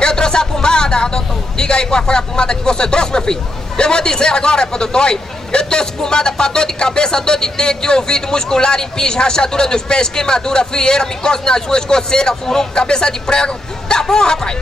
Eu trouxe a pomada, doutor! Diga aí qual foi a pomada que você trouxe, meu filho! Eu vou dizer agora doutor? Eu trouxe pomada pra dor de cabeça, dor de dente, ouvido muscular, impinge, rachadura nos pés, queimadura, frieira, micose nas ruas, coceira, furunco, cabeça de prego. Tá bom, rapaz?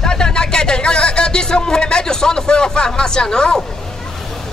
Tá danado, quer dizer, eu, eu- eu disse um remédio só, não foi uma farmácia, não.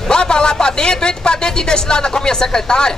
Vá pra lá pra dentro, entre pra dentro e deixe lá com a minha secretária.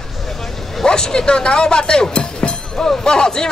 Oxe, que danado, ô, bateu. Forrozinho,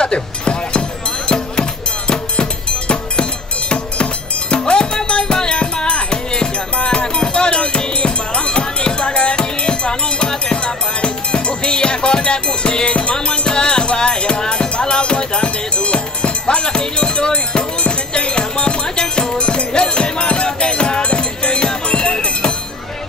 mamãe tem tudo.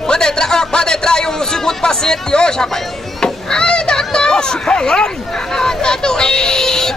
Manda entrar, ó, pode entrar aí o segundo paciente de hoje, rapaz. Oxe, falando. Tá doente!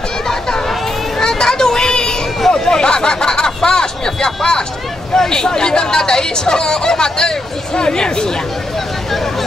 Tá doente! Meu Deus Vai, do vai, céu. vai, afaste, minha filha, afaste! Que Que danada é isso? Ô, ô, ô, Mateus! Que isso?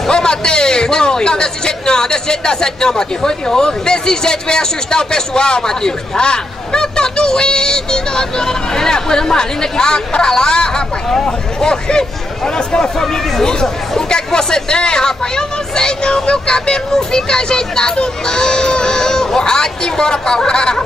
Ô, Mateus! Foi. Não, desse jeito não, desse jeito dá certo não, Mateus. Foi que houve? Desse jeito vem assustar o pessoal, Mateus. Tá, Eu tô doente, doutor! ele é a coisa mais linda que Ah, pra lá, rapaz! Oxi! Parece aquela família de musa. O que é que você tem, rapaz? Eu não sei não, meu cabelo não fica ajeitado não. Vai-te embora pra lá.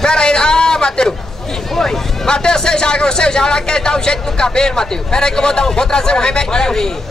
Pera aí, ah, Mateus. Que foi? Mateus, você já, você já quer dar um jeito no cabelo, Mateus. Pera aí que eu vou, dar um, vou trazer um remédio.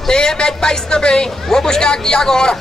Tem remédio pra isso também. Vou buscar aqui agora.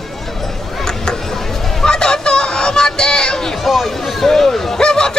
Ô, doutor, Mateus. Que foi? Foi. Eu vou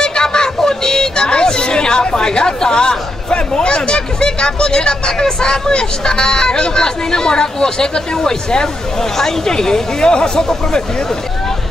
bonita, Sim, sim. rapaz, já tá. Femona, Eu tenho que ficar bonita pra dançar a majestade. Eu não posso nem namorar com você, que eu tenho um oi cego. Aí não tem jeito. E eu já sou comprometido.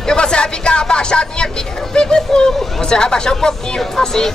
E você vai ficar abaixadinha aqui. Eu fico como? Você vai abaixar um pouquinho, assim.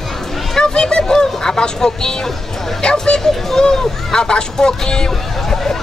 Eu fico como? Abaixa um pouquinho. Eu fico como? Abaixa um pouquinho.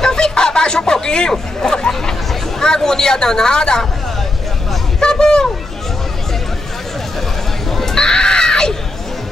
Eu fico... Abaixa um pouquinho. Agonia danada.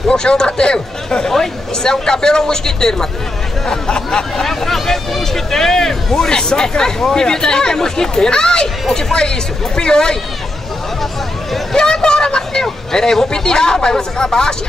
Poxa, ô Matheus. Oi? Isso é um cabelo ou mosquiteiro, Matheus? Muriçoca agora. Bebida da gente é mosquiteiro. Ai! O que foi isso? O pioi. E agora, Matheus? Peraí, eu vou pedir rapaz. Você abaixa.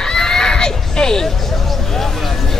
Ai! Ei,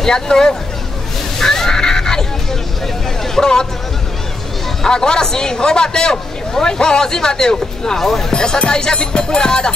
E é de novo. Ai! Pronto. Agora sim. Ô, Mateu. foi? Forrozinho, Mateu. Na hora. Essa daí já fica procurada.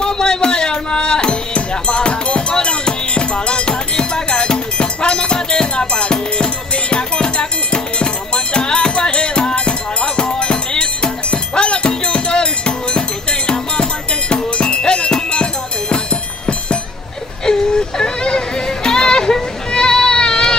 Mamãe vai armar, já fala com corãozinho, balança devagarinho, pra não bater na parede, o filho acorda com frio, mamãe dá água gelada, fala a voz imensa, fala filho dois tudo, quem tem a mamãe tem tudo, ele não mais não tem nada.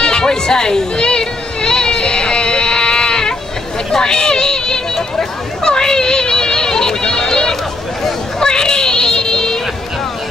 Que foi isso aí? É que tá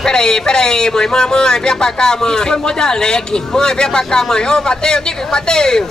Peraí, peraí, mãe. Mamãe, vem pra cá, Isso foi mãe. modalec. Mãe, vem pra cá, mãe. Ô, Mateus, diga, Mateus.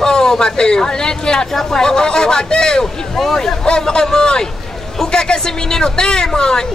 Ô, Mateus. Alec atrapalhou. ô, ô, Mateus. Que foi? Ô, ô, mãe. O que é que esse menino tem, mãe?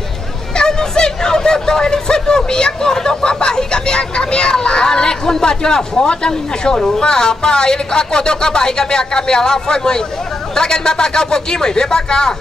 Eu não sei não, doutor. Ele foi dormir acordou com a barriga meia caminhada. Alec, quando bateu a foto, a menina chorou. Mas, rapaz, ele acordou com a barriga meia caminha lá, foi, mãe. Traga ele mais pra cá um pouquinho, mãe. Vem pra cá.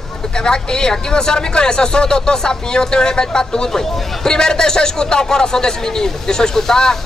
Aqui, aqui a senhora me conhece. Eu sou o doutor Sapinho, eu tenho remédio pra tudo, mãe. Primeiro deixa eu escutar o coração desse menino. Deixa eu escutar.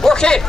Por quê?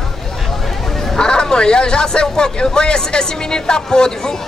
Ah, mãe, eu já sei um pouquinho. Mãe, esse, esse menino tá podre, viu?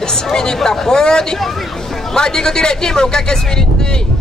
Esse menino tá podre. Mas diga direitinho, mãe, o que é que esse menino tem?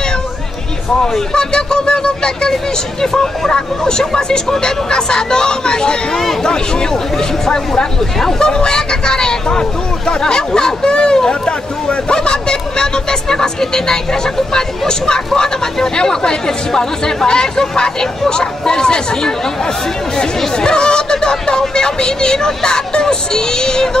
Matheus, como é o nome daquele bichinho que foi um buraco no chão pra se esconder do caçador, mas... O bichinho, o bichinho faz um buraco no chão? Como é, cacareco? Tatu, tatu. É um tatu! É tatu, é tatu. Como é o nome desse negócio que tem na igreja que o padre puxa uma corda, Matheus? É uma coisa que ele se balança, é É para que o padre puxa a Deve corda. ser não? É sim, sim. Pronto, doutor, meu menino tá tossindo.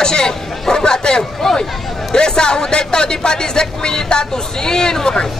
Oxê, ô Mateus. Oi. Esse arruda aí todinho pra dizer que o menino tá tossindo, mãe.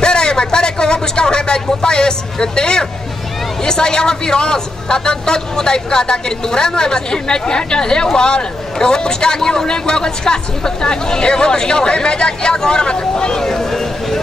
Pera aí, mãe, pera aí que eu vou buscar um remédio bom pra esse. Eu tenho? Isso aí é uma virose. Tá dando todo mundo aí por causa daquele durão, não é, Esse Matheus? remédio que vai trazer o Alan. Eu vou buscar aqui, um- lembro água descaciba que tá aqui. eu vou buscar um Florinda, remédio aqui agora, Matheus.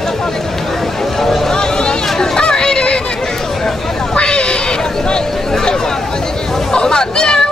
Ô, Matheus,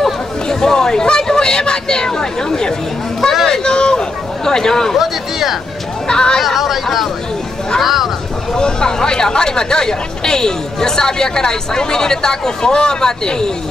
foi? vai doer, Matheus. Dói não, minha filha. Vai não. Dói não. Bom dia! Ai, A Laura aí, Laura. Laura! Opa, olha, olha, Matheus. Ei, Eu sabia que era isso. O menino tá com fome, Matheus.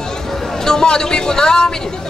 Não morde o bico não, menino.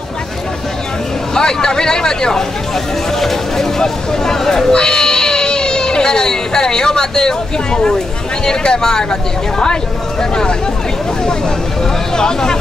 Olha, tá vendo aí, Matheus? Pera aí, pera aí, ô Matheus. Que foi? O menino quer mais, Matheus. Quer mais? Quer mais.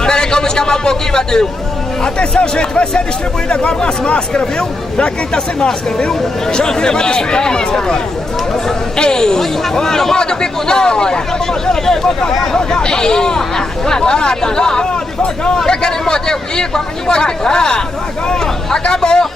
Pera aí que eu vou mais um pouquinho, Matheus. Atenção, gente, vai ser distribuído agora umas máscaras, viu? Pra quem tá sem máscara, viu? Jandira vai distribuir uma máscara agora. Ei, Não morde o bico não, olha. ei. Devagar. Devagar, devagar, Tá querendo morder o bico? Mas não morde o bico Devagar. Acabou.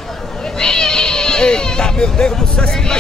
Eita, meu Deus do céu, esse vai...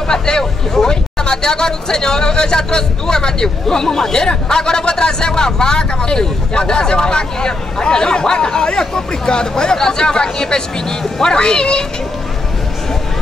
Ô, Matheus. Que foi? Matheus, agora não sei não. Eu, eu já trouxe duas, Matheus. Duas mamadeira? Agora eu vou trazer uma vaca, Matheus. Vou agora trazer uma vai. vaquinha. Vai trazer uma vaca? Aí é complicado, pai, é Vou trazer uma vaquinha pra esse menino. Bora ver.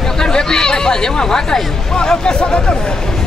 Eu quero ver como é que vai fazer uma vaca aí. Ó, Eu quero saber também.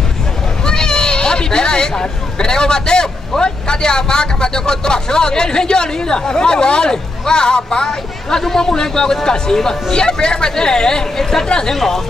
Pera aí. Pera aí, ô, Matheus. Oi? Cadê a vaca, Matheus, que eu tô achando? Ele vem de Olinda. Uma vale. Ah, rapaz. Lá do Mamulengo com água de cacimba. E é mesmo, Matheus? É, ele tá trazendo, ó.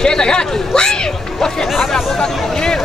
Chega já aqui. Abre a boca do menino.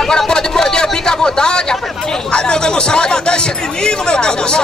Agora pode morder o bico à vontade, rapaz. Ai, meu Deus do céu, vai matar esse menino, meu Deus do céu.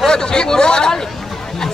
Morde o bico, morde.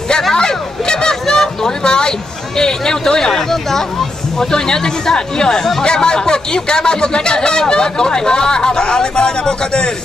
Quer mais? Quer mais não? Tome mais. Ei, tem o Tonho, ó. O Tonho tem que estar aqui, ó. Quer mais um pouquinho? Quer mais um pouquinho? Quer uma vaca Tome mais, rapaz. Dá-lhe mais na boca dele.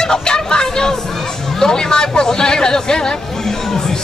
Eu não quero mais, não. Tome mais um Outra pouquinho. trazer o quê, né?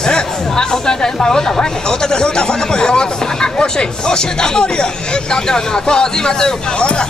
É? Ah, outra vai trazer pra outra, vai? A outra trazendo outra faca pra. Pronto. Oxê. Oxe, da Maria. Eita, danado. Forrozinho, Matheus. Bora.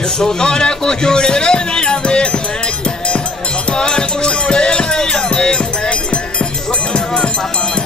Eu sou Dora Costureira, venha ver como é que é. Dora Costureira, venha ver como é que é.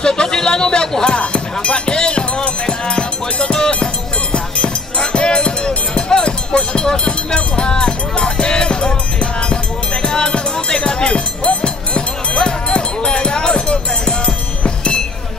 Pois eu tô de lá no meu curral. Pegar. Pois eu tô Pois eu tô no meu curral. Rambadeira, vamos pegar. Vamos pegar, vamos pegar, viu?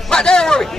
Matheus, homem.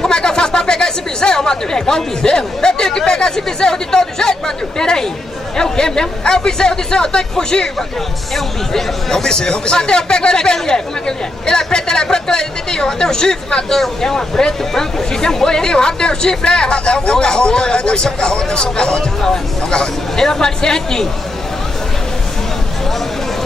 Como é que eu faço pra pegar esse bezerro, Matheus? Pegar o bezerro? Eu tenho que pegar esse bezerro de todo jeito, Matheus. Peraí, é o quê mesmo? É o bezerro de Senhor, eu tenho que fugir, Matheus. É um bezerro. É um bezerro, é um bezerro. Matheus, pega ele é pelo... é? Como é que ele é? Ele é preto, ele é branco, ele tem, tem, tem um chifre, Matheus. É uma preto, branco, chifre, é um boi, Tem é? um rabo, tem um chifre, é, É Matheus. um, é um garrote, é, deve ser um garrote, deve ser um garrote. É um garrote. Ele vai parecer retinho.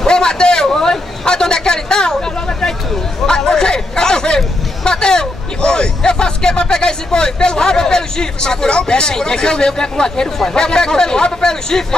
Ô, Matheus. Oi. Ah, onde é que ele tá? Tá logo atrás de tu. Ah, você, eu tô vendo. Matheus, Oi. eu faço o que pra pegar esse boi? Pelo rabo ou pelo chifre, Segurar o bicho, o deixa eu bicho. ver o que é que o vaqueiro faz. Eu pego pelo rabo ou pelo chifre,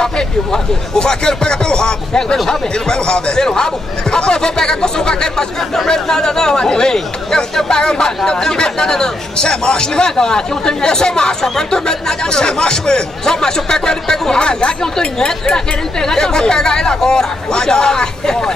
o vaqueiro? Pega pelo rabo. Pega pelo rabo, é? Ele no rabo, é. Pelo rabo? Rapaz, eu vou pegar que eu sou vaqueiro, mas eu não tenho medo de nada não, Matheus. Eu, eu, eu, eu, não tenho medo de nada não. Você é macho, né? Eu não Eu sou macho, rapaz, não tenho medo de nada Você é não. macho mesmo. Sou macho, eu pego ele e pego o rabo. Devagar, que eu não tô neto, tá querendo pegar Eu vou pegar ele agora. Vai dar.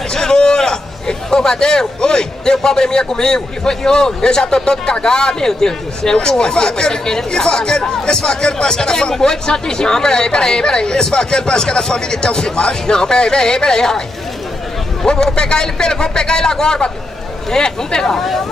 Segura. Ô, Matheus, Oi. deu probleminha comigo. Que foi que houve? Eu já tô todo cagado. Meu Deus do céu, assim? Você vaqueiro, que vaqueiro, na- esse vaqueiro parece que é da Tem um família. só tem Não, peraí, peraí, peraí. Esse vaqueiro parece que é da família Tel Filmagem. Não, peraí, peraí, peraí, rapaz. Vou, vou pegar ele, vou pegar ele agora, Matheus. É, vamos pegar.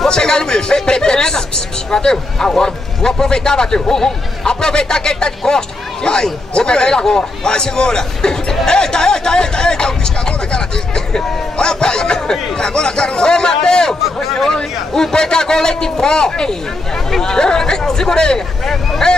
Vou pegar ele. bicho. Pega. Matheus, agora. Vou aproveitar, Matheus. Vamos, vamos. Aproveitar que ele tá de costa. Vai. Vou pegar ele agora. Vai, segura. Eita, eita, eita, eita. O bicho cagou na cara dele. Olha, pai. Cagou na cara Ô. Matheus, o boi cagou leite em pó. Ei, Ei, Segurei.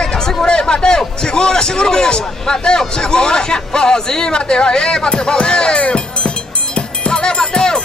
Eita, segurei, Matheus. Segura, segura o bicho. Matheus, Segura. Forrozinho, Matheus. Aê, Matheus, valeu. Valeu, Matheus.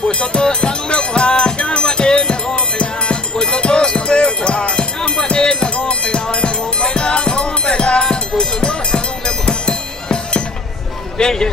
Pois eu tô só no meu curral, chama dele, nós vamos pegar. Pois eu tô no meu curral. chama dele, nós vamos pegar, Bem, gente,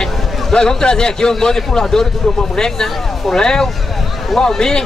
é, nós vamos trazer aqui os manipuladores do meu moleque, né? O Léo, o Almir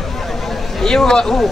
e o... o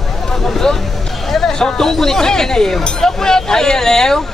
são tão bonitinhos que nem eu. Aí é Léo.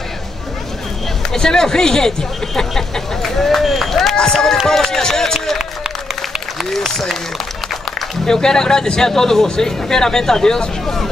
Esse é meu filho, gente. A salva de palmas, minha gente. Isso aí. Eu quero agradecer a todos vocês, primeiramente a Deus,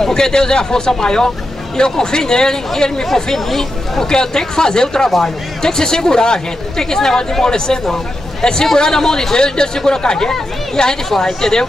porque Deus é a força maior e eu confio nele e ele me confia em mim, porque eu tenho que fazer o trabalho. Tem que se segurar, gente. Não tem que esse negócio de amolecer, não. É segurar na mão de Deus, Deus segura com a gente e a gente faz, entendeu?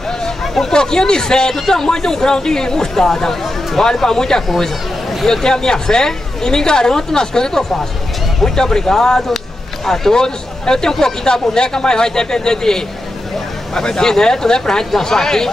Um pouquinho de fé, do tamanho de um grão de mostarda, vale para muita coisa. E eu tenho a minha fé e me garanto nas coisas que eu faço. Muito obrigado a todos. Eu tenho um pouquinho da boneca, mas vai depender de de neto, né, pra gente dançar aqui.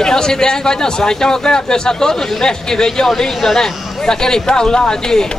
Então se der, a gente vai dançar. Então eu quero agradecer a todos os mestres que veio de Olinda, né? Daquele carro lá de.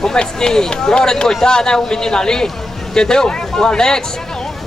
Como é que se diz? Glória de Coitado, né? O menino ali, entendeu? O Alex.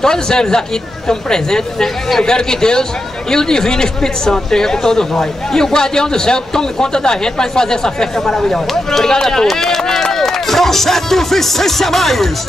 Todos eles aqui estão presentes, né? Eu quero que Deus e o Divino Espírito Santo estejam com todos nós. E o Guardião do Céu que tome conta da gente para fazer essa festa maravilhosa. Obrigado a todos. Projeto Vicência Mais.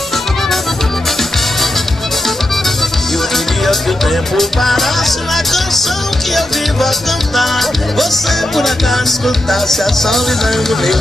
Queria que o tempo parasse na canção que eu vivo a cantar. Você por acaso escutasse a solidão do meu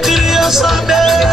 queria saber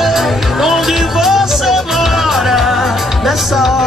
onde você mora nessa hora.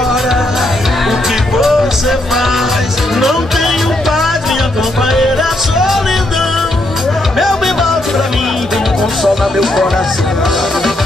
Mim, vem consola meu coração.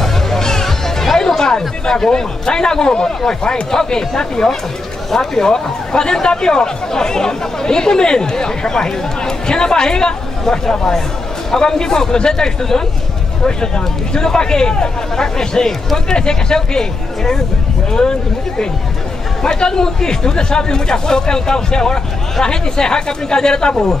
Tá boa.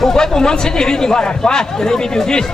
O corpo humano se divide em várias partes, que nem o Bibiu disse.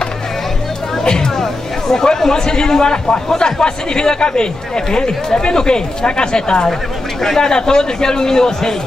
O corpo humano se divide em várias partes. Quantas partes se divide a cabeça? Depende. Depende do quê? Da cacetada. Obrigado a todos que ilumine vocês.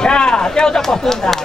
Tchau, até outra oportunidade.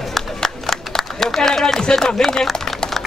Eu quero agradecer também, né,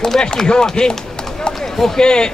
o mestre João aqui, porque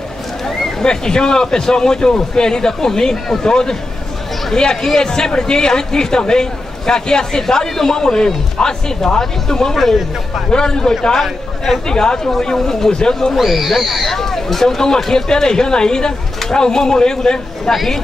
o mestre João é uma pessoa muito querida por mim, por todos. E aqui ele sempre diz, a gente diz também, que aqui é a cidade do Mamulengo. A cidade do Mamulengo. Grande Goitá é o teatro e o museu do Mamulengo, né? Então estamos aqui pelejando ainda para o Mamulengo, né? Daqui.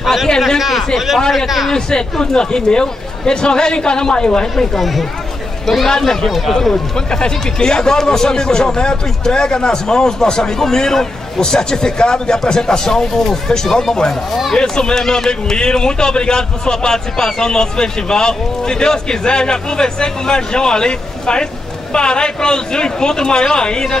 Aqui é mesmo que ser pai, aqui é mesmo ser tudo aqui meu. Ele só veio em casa maior, a gente brincando. Obrigado, meu por tudo. E agora nosso amigo João Neto entrega nas mãos do nosso amigo Miro o certificado de apresentação do Festival do Mamoena. Isso mesmo, meu amigo Miro. Muito obrigado por sua participação no nosso festival. Se Deus quiser, já conversei com o João ali pra gente parar e produzir um encontro maior ainda,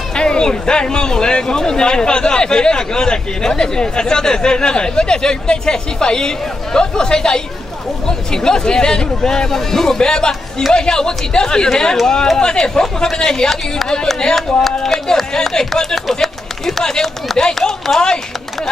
com os 10 mamulengos, pra gente fazer uma festa grande aqui, né? É seu desejo, né, velho? Meu desejo, tem Recife aí, todos vocês aí, o- se Deus quiser, Jurubeba, Jurubeba, e hoje é a última, se Deus quiser, vou fazer fogo para os homenageados e o doutor Neto, que Deus quer, 2 2%, e fazer um com 10 ou mais.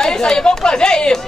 É isso aí, vamos fazer isso.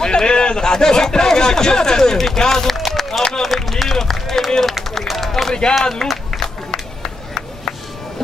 Beleza. Os Vou entregar aqui o certificado ao meu amigo Miro. Ei, Miro. Obrigado, viu?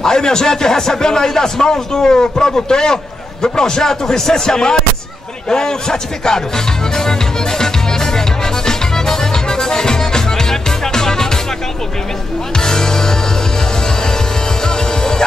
Aí, minha gente, recebendo aí das mãos do produtor do projeto Vicência Mais, um certificado.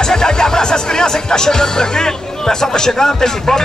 A gente aqui abraça as crianças que tá chegando por aqui. O pessoal tá chegando, tem pipoca.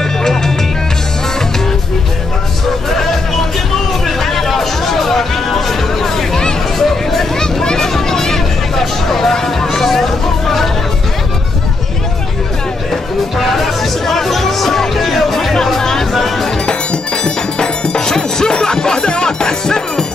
Joãozinho do acordeão, terceiro.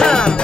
Ai,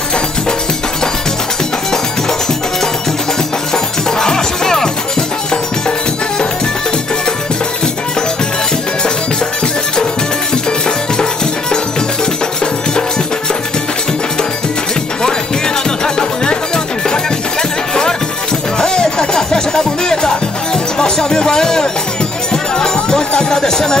saca a bicicleta, vem embora. Eita, que a festa tá aí, agradecendo aí.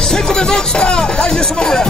Cinco minutos para dar início, uma mulher.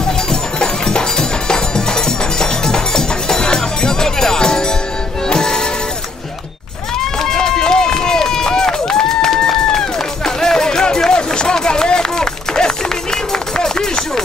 O grandioso João Galego, esse menino prodígio,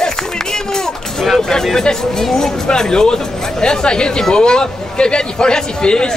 esse menino maravilhoso, essa gente boa, que veio de fora já se fez,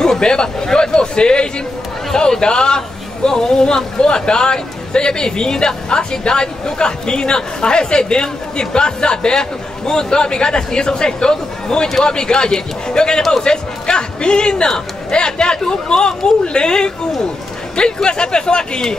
Grubeba, todos vocês, saudar, com uma boa tarde, seja bem-vinda à cidade do Carpina, a recebendo de braços abertos, muito obrigado às crianças, vocês todos, muito obrigado, gente. Eu quero dizer para vocês, Carpina é a terra do Mamulengo. Quem conhece essa pessoa aqui?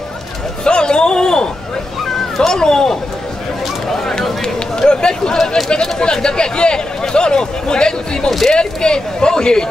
Solon, Solon. Eu vejo que eu estou esperando por aqui, porque aqui é só não. Mudei do irmão dele, porque foi o jeito.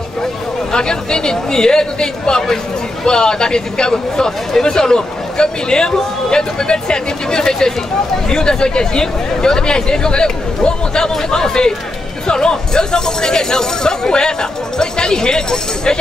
Aqui não tem dinheiro, não tem para dar gente, porque só. Sou louco. Porque eu me lembro, é do 1 de setembro de 1885, e eu da minha eu falei, vou montar uma pra vocês. Eu sou louco, eu não sou mulher não, sou poeta, sou inteligente. Eu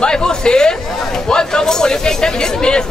mas você pode ser uma mulher que é inteligente mesmo.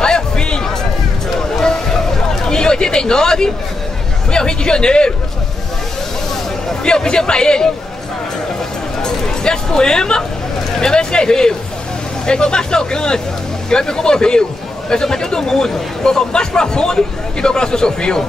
Aí eu fiz. Em 89, fui ao Rio de Janeiro. E eu pedi pra ele. Desse poema, minha mãe escreveu. Ele foi mais tocante, que me comoveu. Eu sou pra todo mundo. Foi o mais profundo que meu coração sofreu.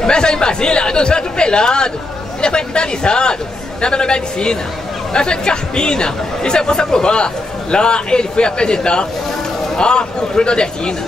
Começa em Brasília, eu sou atropelado. Ele foi hospitalizado na medicina. Eu sou de Carpina, isso eu posso aprovar. Lá ele foi apresentar a cultura nordestina.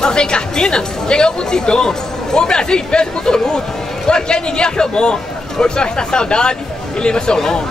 Mas em Carpina, chegou o multidão. O Brasil peso botou luto, porque ninguém achou bom. Hoje só está saudade e lembra seu longo.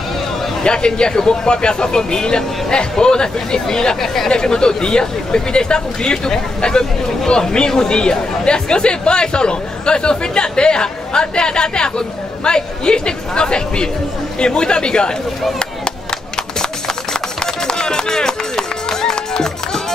Já que ninguém achou bom para apoiar sua família, é esposa, filhos e filha, que todo dia. Meu filho está com Cristo, mas foi dormir um dia. Descansa em paz, Solon. Nós somos filhos da terra, a terra da terra. Mas isso tem que ficar perfeito. E muito obrigado.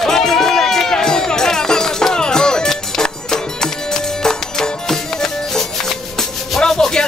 Falar um pouquinho aqui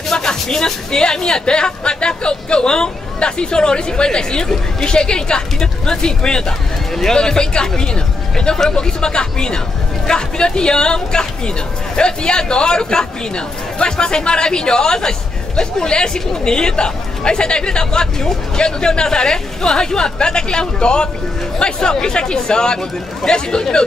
uma Carpina, e é a minha terra, a terra que eu, que eu amo, nasci em Sorori 55 e cheguei em Carpina no ano 50. Então eu fui em Carpina. Então falar um pouquinho sobre a Carpina. Carpina, eu te amo, Carpina. Eu te adoro, Carpina. Duas praças maravilhosas, duas mulheres bonitas. Aí você deve dar 4 1, que é no Deus Nazaré, não arranja uma pedra que leva um top. Mas só aqui sabe, desse todo meu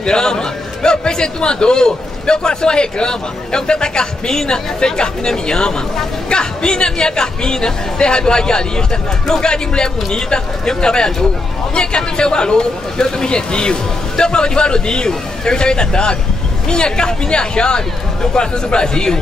drama. Meu peito sente uma dor, meu coração a reclama. Eu tanta Carpina, sei Carpina me ama. Carpina, minha Carpina, terra do radialista, lugar de mulher bonita, eu trabalhador. Minha Carpina seu valor, eu sou gentil. Sou prova de varodio, eu já trave. Minha Carpina é a chave do coração do Brasil.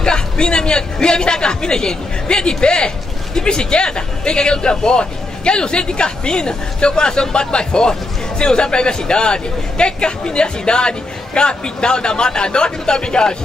Carpina, minha. Venha visitar Carpina, gente. Venha de pé, de bicicleta, vem que aqui é transporte. Quer no centro de Carpina, seu coração bate mais forte, sem usar pra ir à cidade. Quer que Carpina é a cidade, capital da Mata Norte do Tabigate.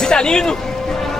Vitalino,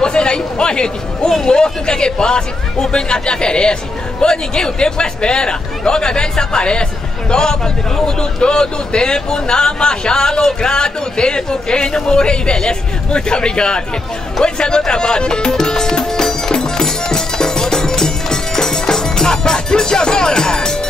vocês aí, ó gente, o morto quer que passe, o bem que oferece. Pois ninguém o tempo espera, logo a velha desaparece. Topo tudo todo o tempo, na marcha logrado o tempo, quem não morrer envelhece. Muito obrigado, gente. Hoje isso é meu trabalho, gente. A partir de agora,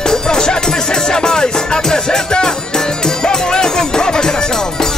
o projeto Vicência Mais apresenta Como Lego Nova Geração.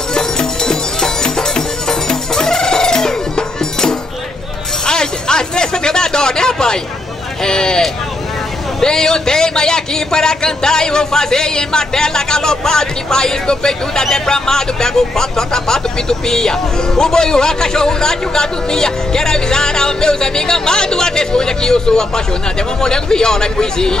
amor apaixonante, é uma mulher com viola e poesia.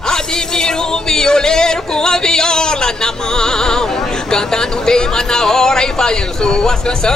Admiro um violeiro com a viola na mão, cantando um tema na hora e fazendo suas canções.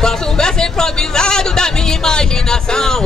Faço um verso improvisado da minha imaginação.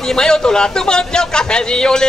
你们又走了，怎么要干啥子有力？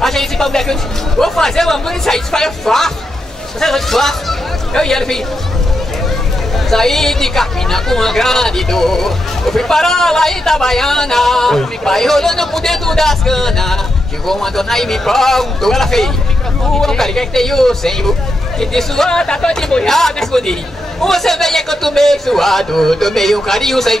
Itabaiana. Me pai rolando por dentro das canas. Chegou uma dona e me perguntou, ela fez. O cara que tem o senhor. Que de suado, tá todo embrulhado, escondido. Você veio que eu tomei suado. Tomei um carinho sem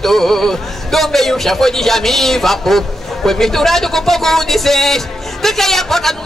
dor. Tomei um foi de jamim, vapor. Foi misturado com um pouco de senso.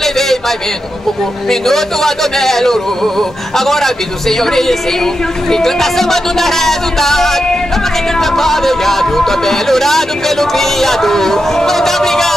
Levei mais vento. Um pouco minuto a dor melhorou. Agora aviso, senhor e senhor. Que canta samba dá resultado. Eu pra quem canta palejado. Tô melhorado pelo Criador. Muito obrigado.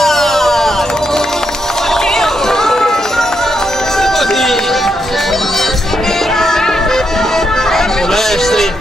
O mestre,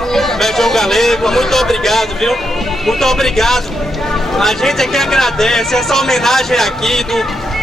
Galego, muito obrigado, viu? Muito obrigado. A gente aqui agradece essa homenagem aqui do,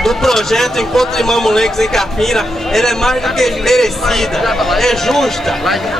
do projeto Encontro de Mamulengos em Carpina. Ela é mais do que merecida, é justa.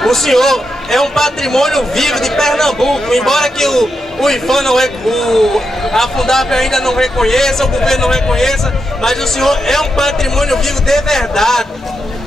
O senhor é um patrimônio vivo de Pernambuco, embora que o, o IFAM não é, o, a Fundap ainda não reconheça, o governo não reconheça, mas o senhor é um patrimônio vivo de verdade,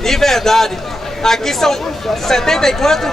de verdade. Aqui são 70 e quanto?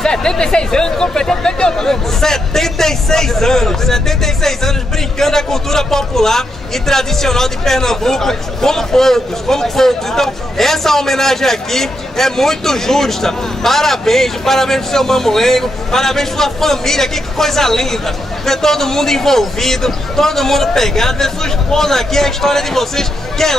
76 anos, completando bem teu corpo. 76 anos, 76 anos brincando a cultura popular e tradicional de Pernambuco como poucos, como poucos. Então, essa homenagem aqui é muito justa. Parabéns, parabéns pro seu mamulengo, parabéns sua família aqui, que coisa linda. Ver todo mundo envolvido, todo mundo pegado, ver sua esposa aqui, a história de vocês, que é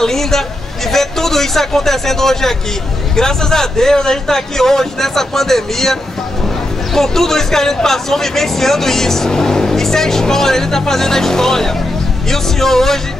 linda, e ver tudo isso acontecendo hoje aqui. Graças a Deus a gente está aqui hoje nessa pandemia, com tudo isso que a gente passou, vivenciando isso. Isso é história, ele está fazendo a história. E o senhor hoje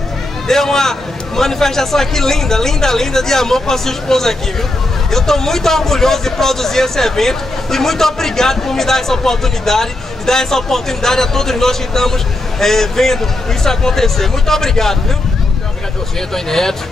deu uma manifestação aqui linda, linda, linda de amor com a sua esposa aqui, viu? Eu estou muito orgulhoso de produzir esse evento e muito obrigado por me dar essa oportunidade e dar essa oportunidade a todos nós que estamos é, vendo isso acontecer. Muito obrigado, viu? Muito obrigado a você, Antônio Neto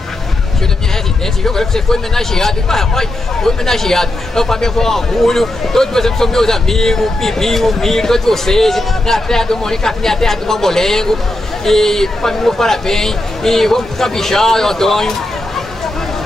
da minha residência, viu? Você foi homenageado. Mas, rapaz, foi homenageado. Então, para mim foi um orgulho. Todos vocês são meus amigos, Bibi, o Miro, todos vocês, na terra do Mônica, na terra do Mambolengo. E para mim, meu parabéns. E vamos caprichar, Antônio.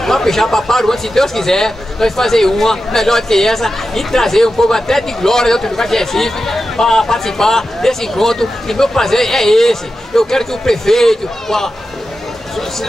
Vamos caprichar para Paruan, se Deus quiser. Nós fazer uma melhor que essa e trazer um povo até de glória de outro lugar de Recife para participar desse encontro. E meu prazer é esse. Eu quero que o prefeito,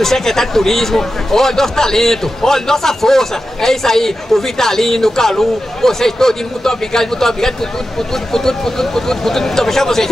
o secretário de turismo, olha nosso talento, olha nossa força. É isso aí, o Vitalino, o Calu, vocês todos, muito obrigado, muito obrigado por tudo, por tudo, por tudo, por tudo, por tudo, por tudo. Muito obrigado a vocês.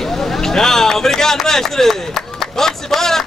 Ah, obrigado, mestre. Vamos embora?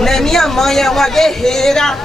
Né, minha mãe é uma guerreira,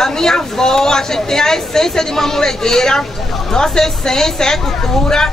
a minha avó, a gente tem a essência de uma molegueira, nossa essência é cultura,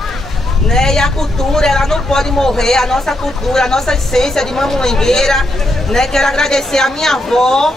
né? E a cultura, ela não pode morrer, a nossa cultura, a nossa essência de mamulengueira, né? Quero agradecer a minha avó,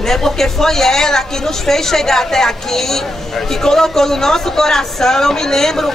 né? Porque foi ela que nos fez chegar até aqui, que colocou no nosso coração. Eu me lembro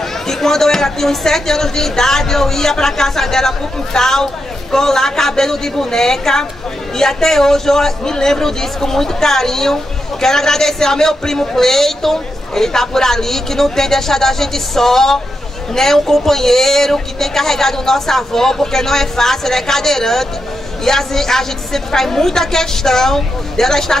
que quando eu tinha uns sete anos de idade, eu ia para casa dela pro quintal, colar cabelo de boneca. E até hoje eu me lembro disso com muito carinho. Quero agradecer ao meu primo Cleiton, ele tá por ali, que não tem deixado a gente só né, um companheiro que tem carregado nossa avó, porque não é fácil, ela é cadeirante. E a, gente sempre faz muita questão dela estar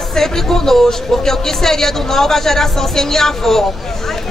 sempre conosco, porque o que seria do nova geração sem minha avó?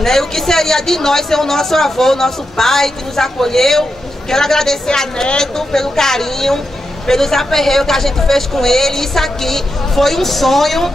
Né? O que seria de nós ser o nosso avô, nosso pai que nos acolheu. Quero agradecer a Neto pelo carinho, pelos aperreios que a gente fez com ele. Isso aqui foi um sonho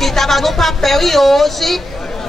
que estava no papel e hoje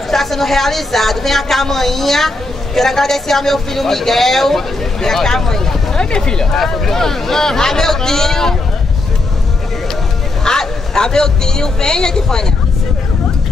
está sendo realizado. Vem cá, manhinha. Quero agradecer ao meu filho Miguel. Vem cá, manhinha. Ai, minha filha. A meu tio. A, a meu tio, venha Edivânia.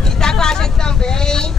Que está com a gente também.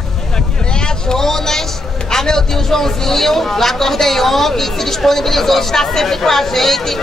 Né, a Jonas. A meu tio Joãozinho, do acordeon, que se disponibilizou, está sempre com a gente.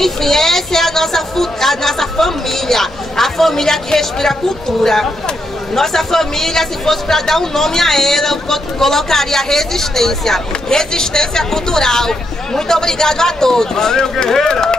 Enfim, essa é a nossa, a nossa família. A família que respira cultura. Nossa família, se fosse para dar um nome a ela, eu co- colocaria resistência. Resistência cultural. Muito obrigado a todos. Valeu, guerreira!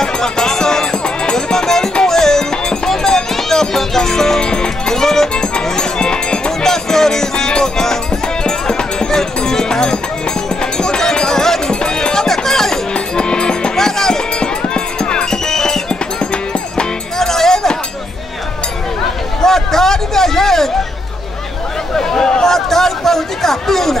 De Carpina,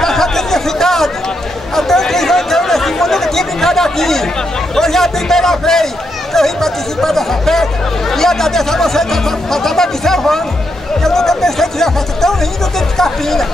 dessa querida cidade. Há tantos anos eu mundo eu não tinha ficado aqui. Hoje é a primeira vez que eu vim participar dessa festa e agradeço a você que está me observando. Eu nunca pensei que ia festa tão linda dentro de Carpina,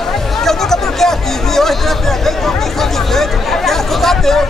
que eu nunca brinquei aqui. E hoje pela primeira vez estou bem satisfeito, graças a Deus.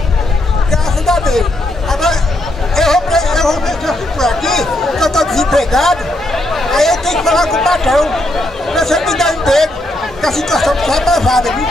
Graças a Deus. Agora, eu vou, eu vou ver se eu fico por aqui, que eu estou desempregado. Aí eu tenho que falar com o patrão, você me que a situação está pesada, viu?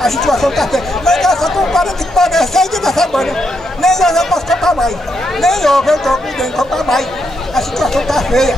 A situação está feia. Mas eu só com 40 que pode sair dessa banda. Nem eu não posso comprar mais. Nem eu, eu estou dinheiro comprar mais. A situação está feia.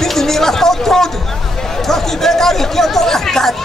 Esse de mim lascou tudo. Só se vê caristia, eu estou lascado.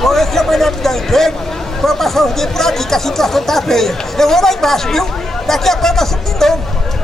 Vou ver se amanhã me dá emprego, vou passar uns dias por aqui, que a situação está feia. Eu vou lá embaixo, viu? Daqui a pouco eu subo de novo.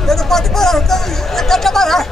Eu não posso não. Eu quero trabalhar.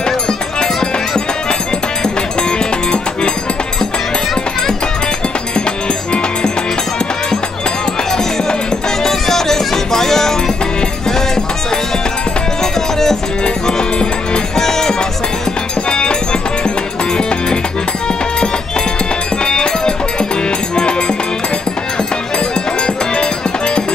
E Thank you.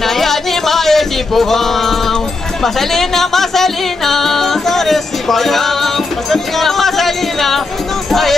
Marcelina e anima esse povão. Marcelina, Marcelina, esse baião. Marcelina, Marcelina,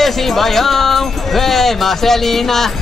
esse baião. Vem, Marcelina.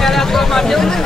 Era só Mateus, né?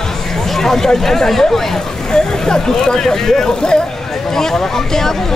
Tem, tem algum.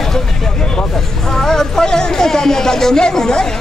Ah, foi a Daniel Negro, né?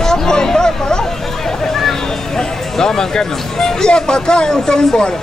Ah, foi, foi, foi. Não, não quer não. E é pra cá, eu estou embora.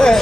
É.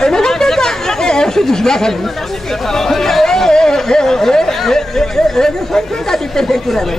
Eu, não vou pegar. Eu, não sou empregado de prefeitura, não.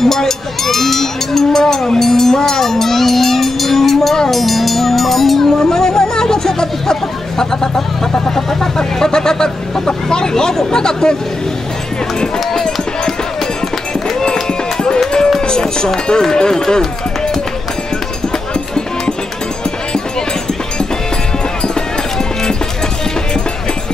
Mas, mamá, mamá,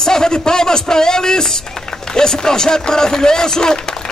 salva de palmas para eles. Esse projeto maravilhoso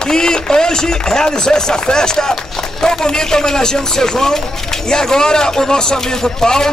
que hoje realizou essa festa tão bonita homenageando o seu João. E agora o nosso amigo Paulo,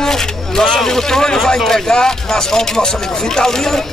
nosso amigo Tony vai entregar nas mãos do nosso amigo Vitalino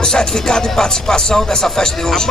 o certificado de participação dessa festa de hoje.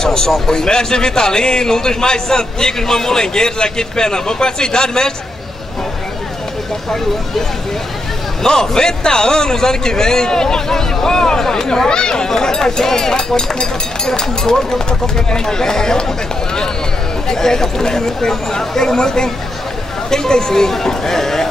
Som, som, oi. Mestre Vitalino, um dos mais antigos mamulengueiros aqui de Pernambuco. Qual é a sua idade, mestre? 90 anos ano que vem.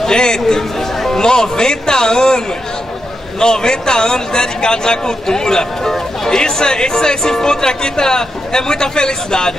Gente, 90 anos. 90 anos dedicados à cultura. Isso, isso, esse encontro aqui tá, é muita felicidade.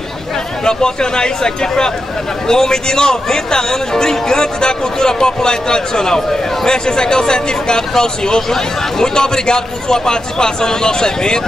Proporcionar isso aqui para um homem de 90 anos, brincante da cultura popular e tradicional. Mestre, esse aqui é o certificado para o senhor, viu? Muito obrigado por sua participação no nosso evento.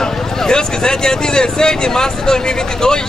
Deus quiser, dia 16 de março de 2022,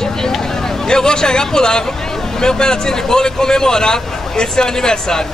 eu vou chegar por lá, viu? Meu pedacinho de bolo e comemorar esse seu aniversário.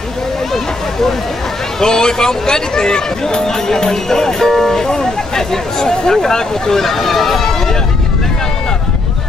Foi, foi um bocado de tempo.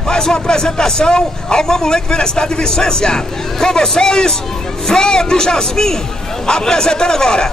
Mais uma apresentação ao da cidade de Vicência. Com vocês, Flor de Jasmim, apresentando agora.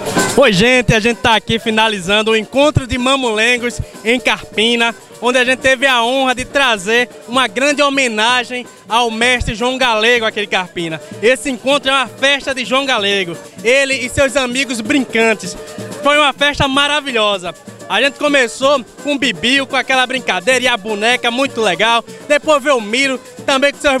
Gente, a gente está aqui finalizando o encontro de mamulengos em Carpina, onde a gente teve a honra de trazer uma grande homenagem ao mestre João Galego aqui de Carpina. Esse encontro é uma festa de João Galego, ele e seus amigos brincantes. Foi uma festa maravilhosa. A gente começou com o Bibiu, com aquela brincadeira e a boneca, muito legal. Depois veio o Miro, também com seus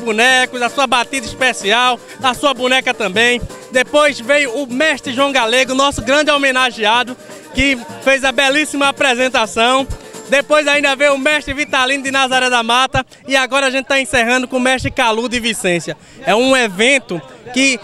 bonecos, a sua batida especial, a sua boneca também. Depois veio o mestre João Galego, nosso grande homenageado, que fez a belíssima apresentação. Depois ainda veio o mestre Vitalino de Nazaré da Mata e agora a gente está encerrando com o mestre Calu de Vicência. É um evento que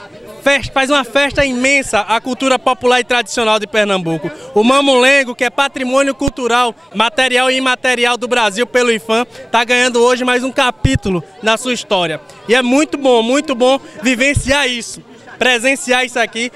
faz uma festa imensa à cultura popular e tradicional de Pernambuco. O Mamulengo, que é patrimônio cultural, material e imaterial do Brasil pelo IFAM, está ganhando hoje mais um capítulo na sua história. E é muito bom, muito bom vivenciar isso, presenciar isso aqui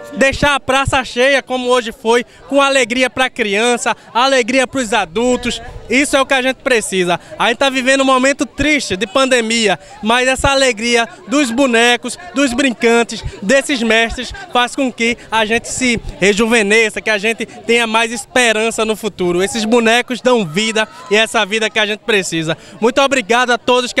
deixar a praça cheia como hoje foi, com alegria para a criança, alegria para os adultos. Isso é o que a gente precisa. A gente está vivendo um momento triste de pandemia, mas essa alegria dos bonecos, dos brincantes, desses mestres faz com que a gente se rejuvenesça, que a gente tenha mais esperança no futuro. Esses bonecos dão vida e é essa vida que a gente precisa. Muito obrigado a todos que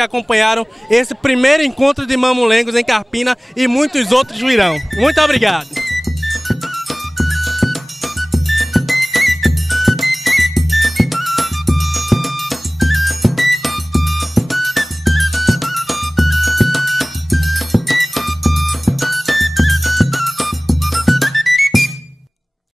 acompanharam esse primeiro encontro de mamulengos em Carpina e muitos outros virão. Muito obrigado.